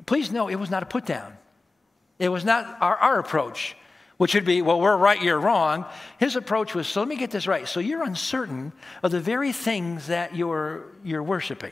Please know it was not a put down. It was not our, our approach which would be, well, we're right, you're wrong. His approach was, so let me get this right. So you're uncertain of the very things that you're, you're worshiping.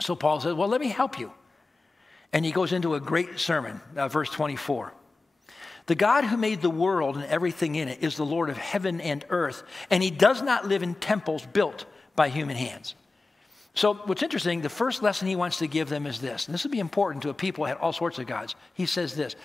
So Paul says, well, let me help you. And he goes into a great sermon, uh, verse 24. The God who made the world and everything in it is the Lord of heaven and earth, and he does not live in temples built by human hands. So, what's interesting, the first lesson he wants to give them is this, and this would be important to a people who had all sorts of gods. He says this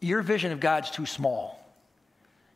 your vision of God's too small.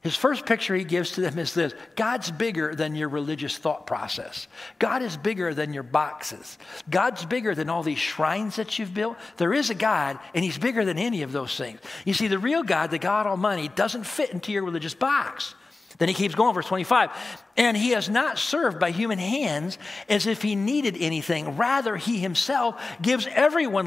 His first picture he gives to them is this God's bigger than your religious thought process. God is bigger than your boxes. God's bigger than all these shrines that you've built. There is a God, and he's bigger than any of those things. You see, the real God, the God Almighty, doesn't fit into your religious box. Then he keeps going, verse 25. And he is not served by human hands as if he needed anything. Rather, he himself gives everyone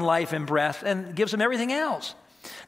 life and breath and gives them everything else.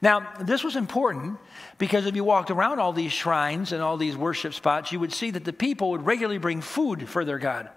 Now, this was important because if you walked around all these shrines and all these worship spots, you would see that the people would regularly bring food for their God.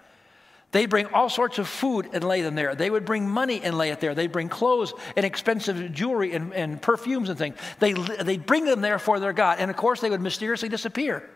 They'd bring all sorts of food and lay them there. They would bring money and lay it there. They'd bring clothes and expensive jewelry and, and perfumes and things. They, they'd bring them there for their God. And of course, they would mysteriously disappear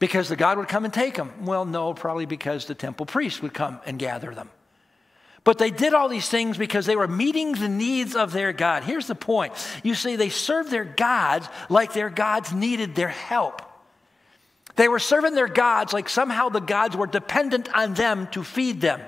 because the God would come and take them. Well, no, probably because the temple priest would come and gather them. But they did all these things because they were meeting the needs of their God. Here's the point you see, they served their gods like their gods needed their help. They were serving their gods like somehow the gods were dependent on them to feed them.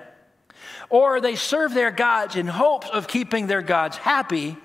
Or they served their gods in hopes of keeping their gods happy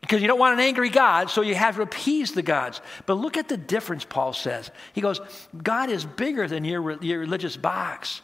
because you don't want an angry God, so you have to appease the gods. But look at the difference, Paul says. He goes, God is bigger than your, your religious box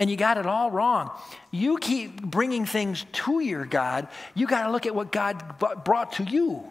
and you got it all wrong. You keep bringing things to your God, you got to look at what God brought to you.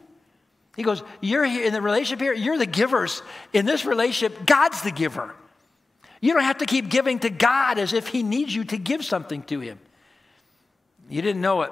He goes, You're here in the relationship here, you're the givers. In this relationship, God's the giver. You don't have to keep giving to God as if He needs you to give something to Him. You didn't know it,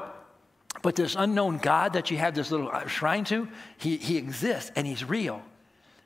but this unknown God that you have this little uh, shrine to, He, he exists and He's real.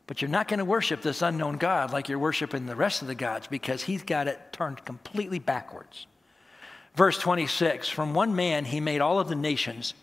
But you're not going to worship this unknown God like you're worshiping the rest of the gods because he's got it turned completely backwards. Verse 26 From one man he made all of the nations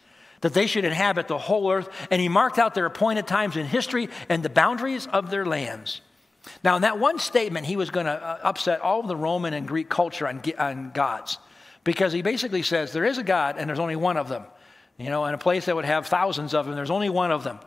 that they should inhabit the whole earth, and he marked out their appointed times in history and the boundaries of their lands. Now, in that one statement, he was going to uh, upset all of the Roman and Greek culture on, on gods because he basically says there is a God and there's only one of them. You know, in a place that would have thousands of them, there's only one of them.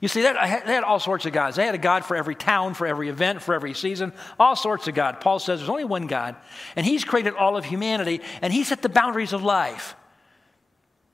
You see, they had all sorts of gods. They had a God for every town, for every event, for every season, all sorts of God. Paul says there's only one God, and He's created all of humanity, and He set the boundaries of life.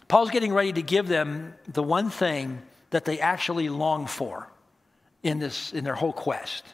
Paul's getting ready to give them the one thing that they actually long for in, this, in their whole quest.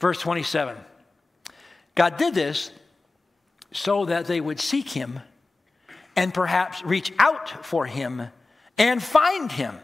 Verse 27 God did this so that they would seek Him and perhaps reach out for Him and find Him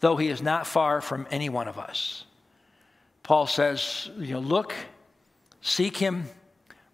though he is not far from any one of us. Paul says, you know, look, seek him,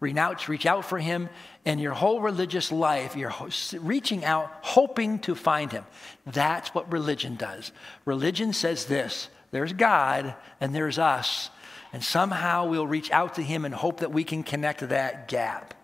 renounce, reach out for him, and your whole religious life, you're reaching out, hoping to find him. That's what religion does. Religion says this there's God and there's us, and somehow we'll reach out to him and hope that we can connect that gap.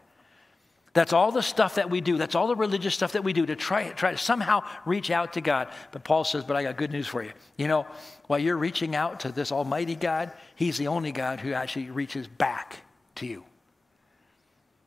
That's all the stuff that we do. That's all the religious stuff that we do to try, try to somehow reach out to God. But Paul says, But I got good news for you. You know, while you're reaching out to this Almighty God, He's the only God who actually reaches back to you.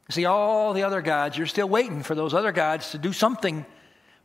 See, all the other gods, you're still waiting for those other gods to do something,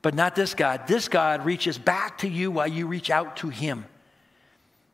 but not this God. This God reaches back to you while you reach out to Him.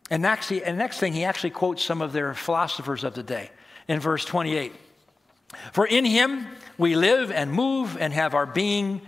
And next, and next thing, he actually quotes some of their philosophers of the day in verse 28. For in him we live and move and have our being.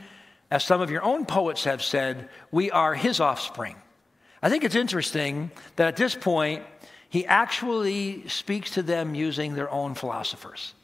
As some of your own poets have said, we are his offspring. I think it's interesting that at this point, he actually speaks to them using their own philosophers.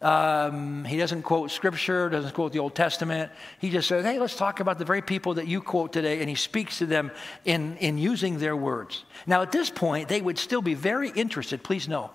Um, he doesn't quote scripture, doesn't quote the Old Testament. He just says, hey, let's talk about the very people that you quote today. And he speaks to them in, in using their words. Now, at this point, they would still be very interested, please know.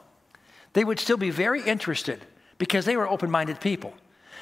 They would still be very interested because they were open minded people.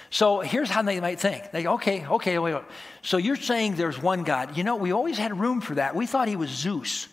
So here's how they might think. They go, okay, okay, wait, wait. So you're saying there's one God. You know, we always had room for that. We thought he was Zeus.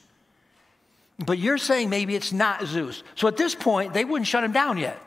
But you're saying maybe it's not Zeus. So at this point, they wouldn't shut him down yet.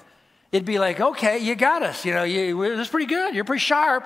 It'd be like, okay, you got us. You know, you, that's pretty good. You're pretty sharp.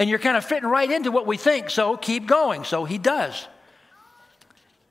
And you're kind of fitting right into what we think. So keep going. So he does.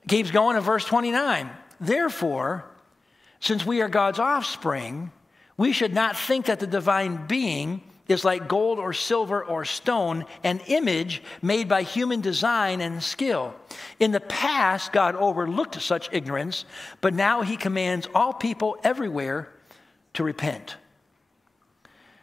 Keeps going in verse 29. Therefore, since we are God's offspring, we should not think that the divine being is like gold or silver or stone, an image made by human design and skill. In the past, God overlooked such ignorance, but now he commands all people everywhere to repent.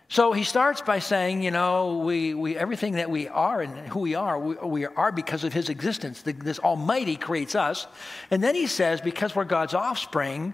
So he starts by saying, you know, we, we, everything that we are and who we are, we, we are because of his existence. The, this Almighty creates us. And then he says, because we're God's offspring,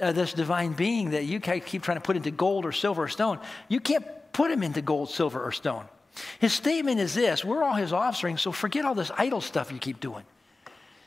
uh, this divine being that you keep trying to put into gold or silver or stone, you can't put him into gold, silver, or stone. His statement is this we're all his offspring, so forget all this idol stuff you keep doing.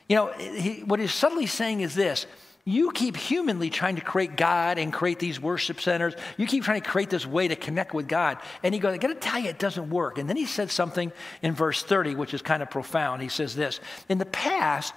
You know, he, what he's subtly saying is this you keep humanly trying to create God and create these worship centers. You keep trying to create this way to connect with God. And he goes, I got to tell you, it doesn't work. And then he said something in verse 30, which is kind of profound. He says this In the past,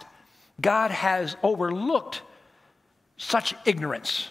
God has overlooked such ignorance.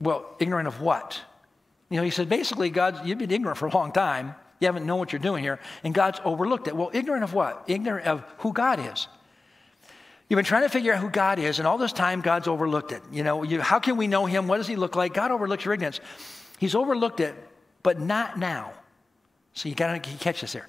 Well, ignorant of what? You know, he said, basically, God, you've been ignorant for a long time. You haven't known what you're doing here. And God's overlooked it. Well, ignorant of what? Ignorant of who God is. You've been trying to figure out who God is, and all this time, God's overlooked it. You know, you, how can we know Him? What does He look like? God overlooks your ignorance. He's overlooked it, but not now. So you got to catch this here.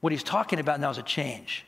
What He's talking about now is a change.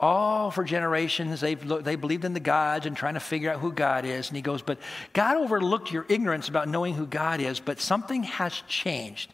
All for generations, they've they believed in the gods and trying to figure out who God is. And he goes, But God overlooked your ignorance about knowing who God is, but something has changed.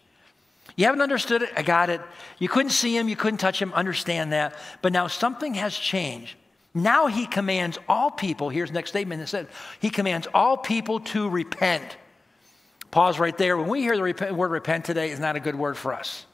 You haven't understood it? I got it. You couldn't see him, you couldn't touch him, understand that. But now something has changed. Now he commands all people, here's the next statement that said, He commands all people to repent. Pause right there. When we hear the word repent today, it's not a good word for us.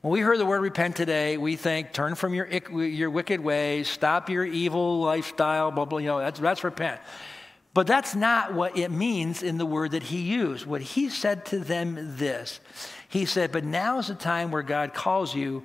When we heard the word repent today, we think turn from your, your wicked ways, stop your evil lifestyle, blah, blah, you know, that's, that's repent. But that's not what it means in the word that he used. What he said to them this He said, But now is the time where God calls you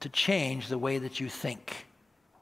to change the way that you think.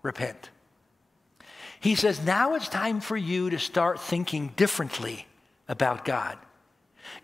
Repent. He says, Now it's time for you to start thinking differently about God.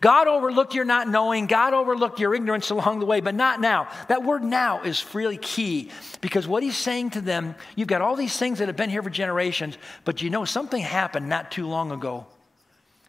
God overlooked your not knowing. God overlooked your ignorance along the way, but not now. That word now is really key because what he's saying to them, you've got all these things that have been here for generations, but you know something happened not too long ago.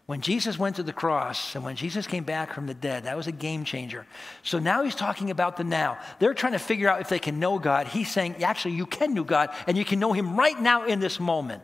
When Jesus went to the cross and when Jesus came back from the dead, that was a game changer. So now he's talking about the now. They're trying to figure out if they can know God. He's saying, actually, you can know God and you can know him right now in this moment.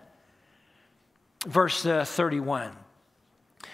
Verse uh, 31.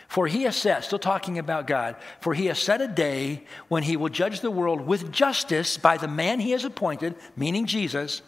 For he has set, still talking about God, for he has set a day when he will judge the world with justice by the man he has appointed, meaning Jesus,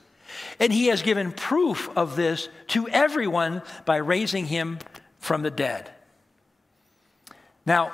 and he has given proof of this to everyone by raising him from the dead. Now,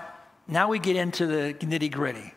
now we get into the nitty gritty.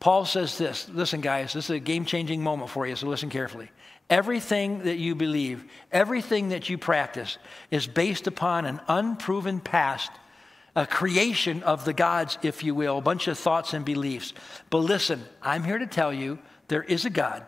Paul says this listen, guys, this is a game changing moment for you, so listen carefully. Everything that you believe, everything that you practice is based upon an unproven past a creation of the gods, if you will, a bunch of thoughts and beliefs. But listen, I'm here to tell you there is a God.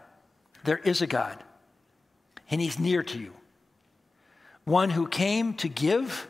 There is a God. And He's near to you. One who came to give,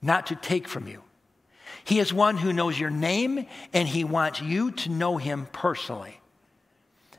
not to take from you. He is one who knows your name and He wants you to know Him personally.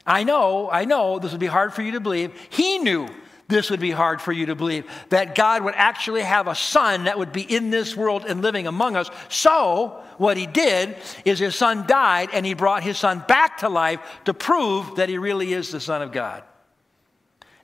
I know, I know this would be hard for you to believe. He knew this would be hard for you to believe that God would actually have a son that would be in this world and living among us. So, what he did is his son died and he brought his son back to life to prove that he really is the Son of God.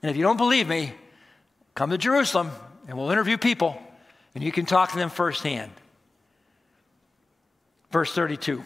And if you don't believe me, come to Jerusalem and we'll interview people and you can talk to them firsthand. Verse 32.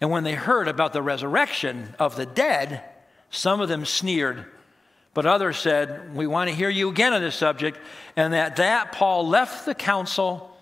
And when they heard about the resurrection of the dead, some of them sneered, but others said, We want to hear you again on this subject. And at that, Paul left the council,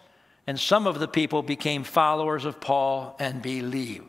and some of the people became followers of Paul and believed.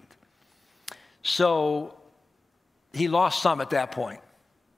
So he lost some at that point.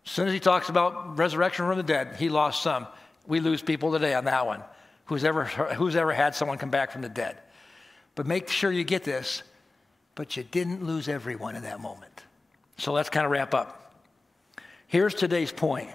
As soon as he talks about resurrection from the dead, he lost some. We lose people today on that one. Who's ever, who's ever had someone come back from the dead? But make sure you get this. But you didn't lose everyone in that moment. So let's kind of wrap up. Here's today's point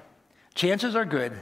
chances are good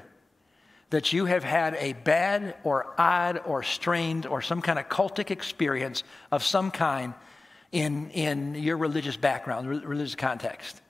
that you have had a bad or odd or strained or some kind of cultic experience of some kind in, in your religious background, religious context.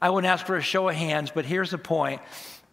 I wouldn't ask for a show of hands, but here's the point.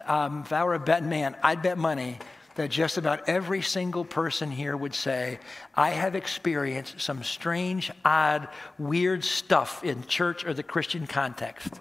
Um, if I were a betting man, I'd bet money that just about every single person here would say, I have experienced some strange, odd, weird stuff in church or the Christian context.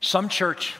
Some church,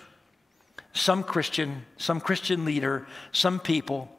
some Christian, some Christian leader, some people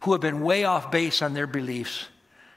who have been way off base on their beliefs.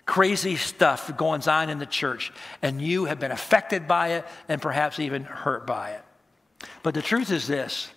Crazy stuff going on in the church, and you have been affected by it and perhaps even hurt by it. But the truth is this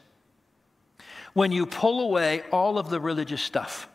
when you pull away all of the religious stuff,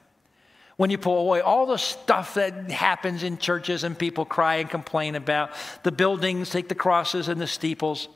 when you pull away all the stuff that happens in churches and people cry and complain about, the buildings, take the crosses and the steeples.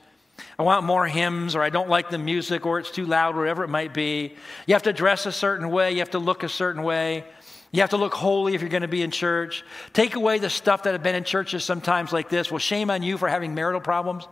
I want more hymns, or I don't like the music, or it's too loud, whatever it might be. You have to dress a certain way, you have to look a certain way. You have to look holy if you're going to be in church. Take away the stuff that have been in churches sometimes like this. Well, shame on you for having marital problems.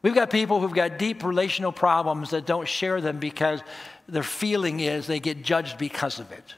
We've got people who've got deep relational problems that don't share them because their feeling is they get judged because of it.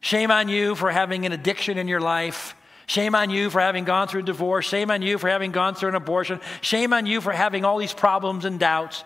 Shame on you for having an addiction in your life. Shame on you for having gone through divorce. Shame on you for having gone through an abortion. Shame on you for having all these problems and doubts.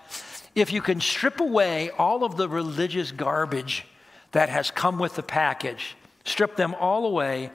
If you can strip away all of the religious garbage that has come with the package, strip them all away,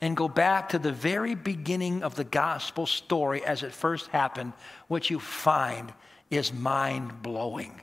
and go back to the very beginning of the gospel story as it first happened, what you find is mind blowing.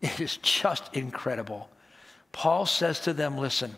It is just incredible. Paul says to them, Listen,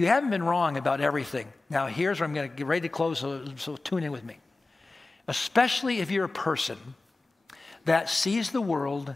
you haven't been wrong about everything. Now, here's where I'm going to get ready to close, so, so tune in with me. Especially if you're a person that sees the world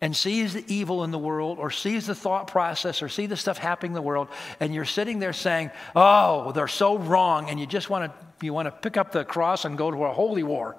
and sees the evil in the world or sees the thought process or see the stuff happening in the world and you're sitting there saying oh they're so wrong and you just want to you want to pick up the cross and go to a holy war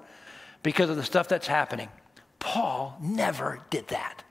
because of the stuff that's happening paul never did that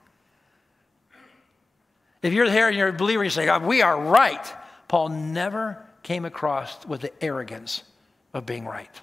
if you're here and you're a believer you say we are right paul never came across with the arrogance of being right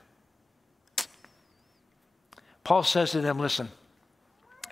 paul says to them listen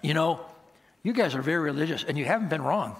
you know you guys are very religious and you haven't been wrong.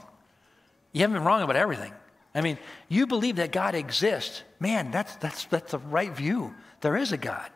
You haven't been wrong about everything. I mean, you believe that God exists. Man, that's, that's, that's the right view. There is a God.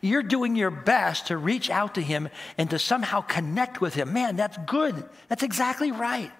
You're doing your best to reach out to Him and to somehow connect with Him. Man, that's good. That's exactly right.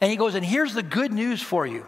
And he goes, and here's the good news for you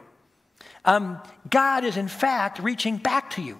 um, God is, in fact, reaching back to you.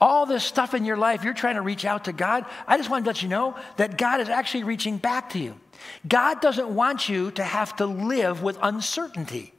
All this stuff in your life, you're trying to reach out to God. I just want to let you know that God is actually reaching back to you. God doesn't want you to have to live with uncertainty.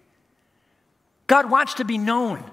God wants to be known.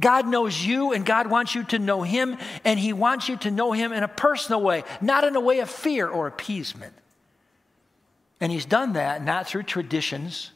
God knows you and God wants you to know Him, and He wants you to know Him in a personal way, not in a way of fear or appeasement. And He's done that not through traditions.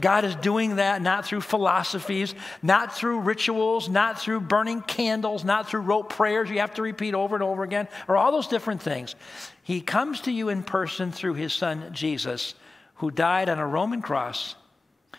God is doing that not through philosophies, not through rituals, not through burning candles, not through rote prayers you have to repeat over and over again, or all those different things. He comes to you in person through his son Jesus, who died on a Roman cross,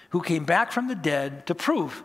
who came back from the dead to prove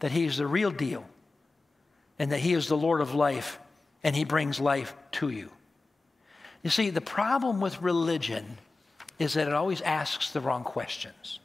that he is the real deal and that he is the Lord of life and he brings life to you. You see, the problem with religion is that it always asks the wrong questions.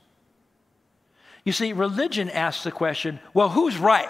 You see, religion asks the question, well, who's right?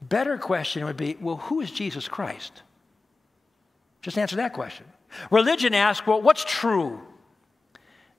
Better question would be, well, who is Jesus Christ? Just answer that question. Religion asks, well, what's true?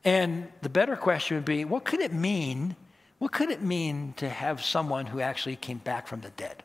And the better question would be, what could it mean? What could it mean to have someone who actually came back from the dead?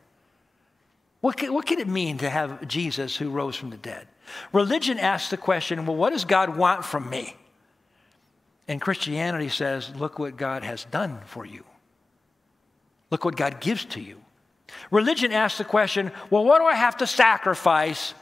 What could, what could it mean to have Jesus who rose from the dead? Religion asks the question, well, what does God want from me? And Christianity says, look what God has done for you. Look what God gives to you. Religion asks the question well, what do I have to sacrifice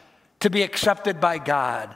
to be accepted by God?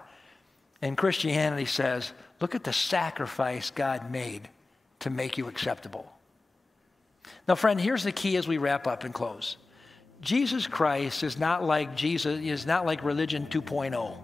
And Christianity says, look at the sacrifice God made to make you acceptable. Now, friend, here's the key as we wrap up and close. Jesus Christ is not like Jesus is not like religion 2.0.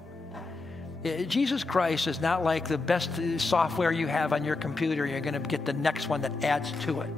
Jesus Christ is not like the best uh, software you have on your computer. You're going to get the next one that adds to it.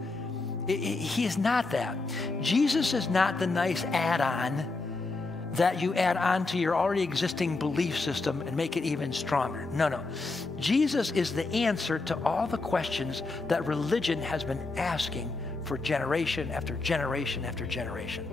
He is not that. Jesus is not the nice add on that you add on to your already existing belief system and make it even stronger. No, no. Jesus is the answer to all the questions that religion has been asking for generation after generation after generation.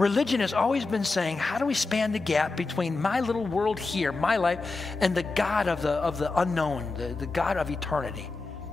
Religion has always been saying, how do we span the gap between my little world here, my life, and the God of the, of the unknown, the, the God of eternity?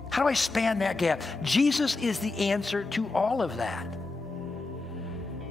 How do I span that gap? Jesus is the answer to all of that.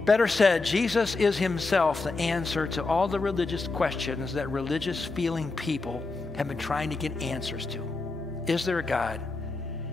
Better said, Jesus is himself the answer to all the religious questions that religious feeling people have been trying to get answers to. Is there a God?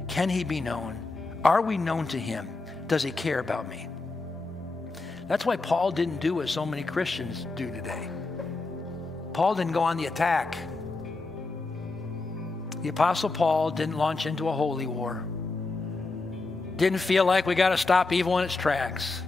Can he be known? Are we known to him? Does he care about me? That's why Paul didn't do what so many Christians do today. Paul didn't go on the attack. The Apostle Paul didn't launch into a holy war. Didn't feel like we got to stop evil in its tracks.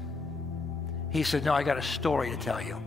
He said, No, I got a story to tell you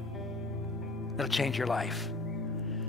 that'll change your life.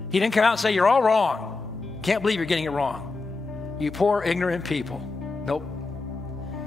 He didn't come out and say, You're all wrong. Can't believe you're getting it wrong. You poor, ignorant people. Nope.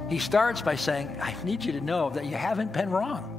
He starts by saying, I need you to know that you haven't been wrong.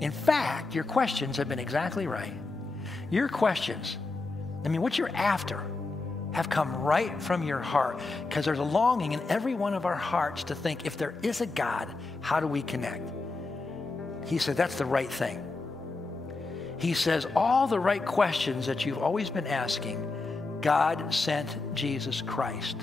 In fact, your questions have been exactly right. Your questions, I mean, what you're after, have come right from your heart because there's a longing in every one of our hearts to think if there is a God, how do we connect? He said, that's the right thing. He says, all the right questions that you've always been asking, God sent Jesus Christ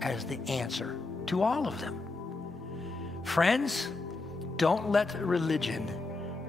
as the answer to all of them. Friends, don't let religion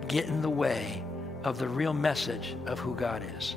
get in the way of the real message of who God is.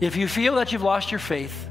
If you feel that you've lost your faith,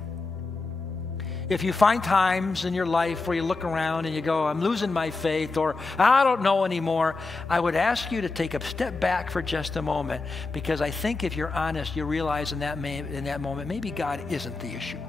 if you find times in your life where you look around and you go, I'm losing my faith, or I don't know anymore, I would ask you to take a step back for just a moment because I think if you're honest, you realize in that, may, in that moment, maybe God isn't the issue.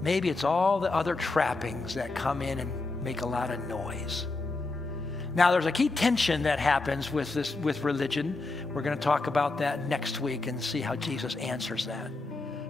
Maybe it's all the other trappings that come in and make a lot of noise. Now, there's a key tension that happens with this with religion. We're going to talk about that next week and see how Jesus answers that.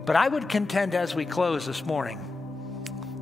But I would contend as we close this morning,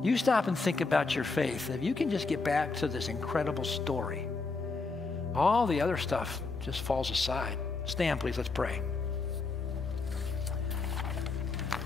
you stop and think about your faith. If you can just get back to this incredible story, all the other stuff just falls aside. Stand, please. Let's pray.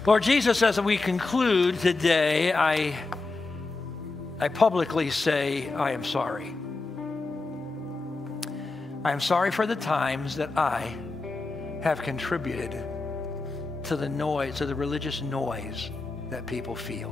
Lord Jesus, as we conclude today, I, I publicly say, I am sorry. I am sorry for the times that I have contributed to the noise, to the religious noise that people feel.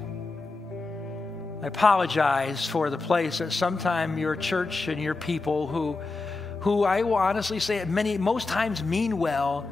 I apologize for the place that sometime your church and your people who, who I will honestly say at many, most times mean well,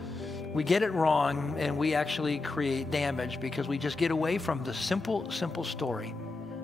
we get it wrong and we actually create damage because we just get away from the simple, simple story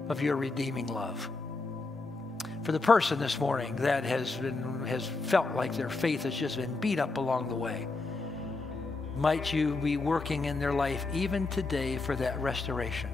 of your redeeming love for the person this morning that has been has felt like their faith has just been beat up along the way. Might you be working in their life even today for that restoration?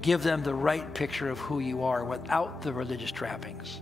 Give them the right picture of who you are without the religious trappings.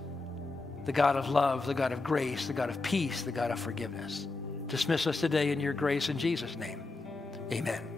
The god of love the god of grace the god of peace the god of forgiveness. Dismiss us today in your grace in jesus name. Amen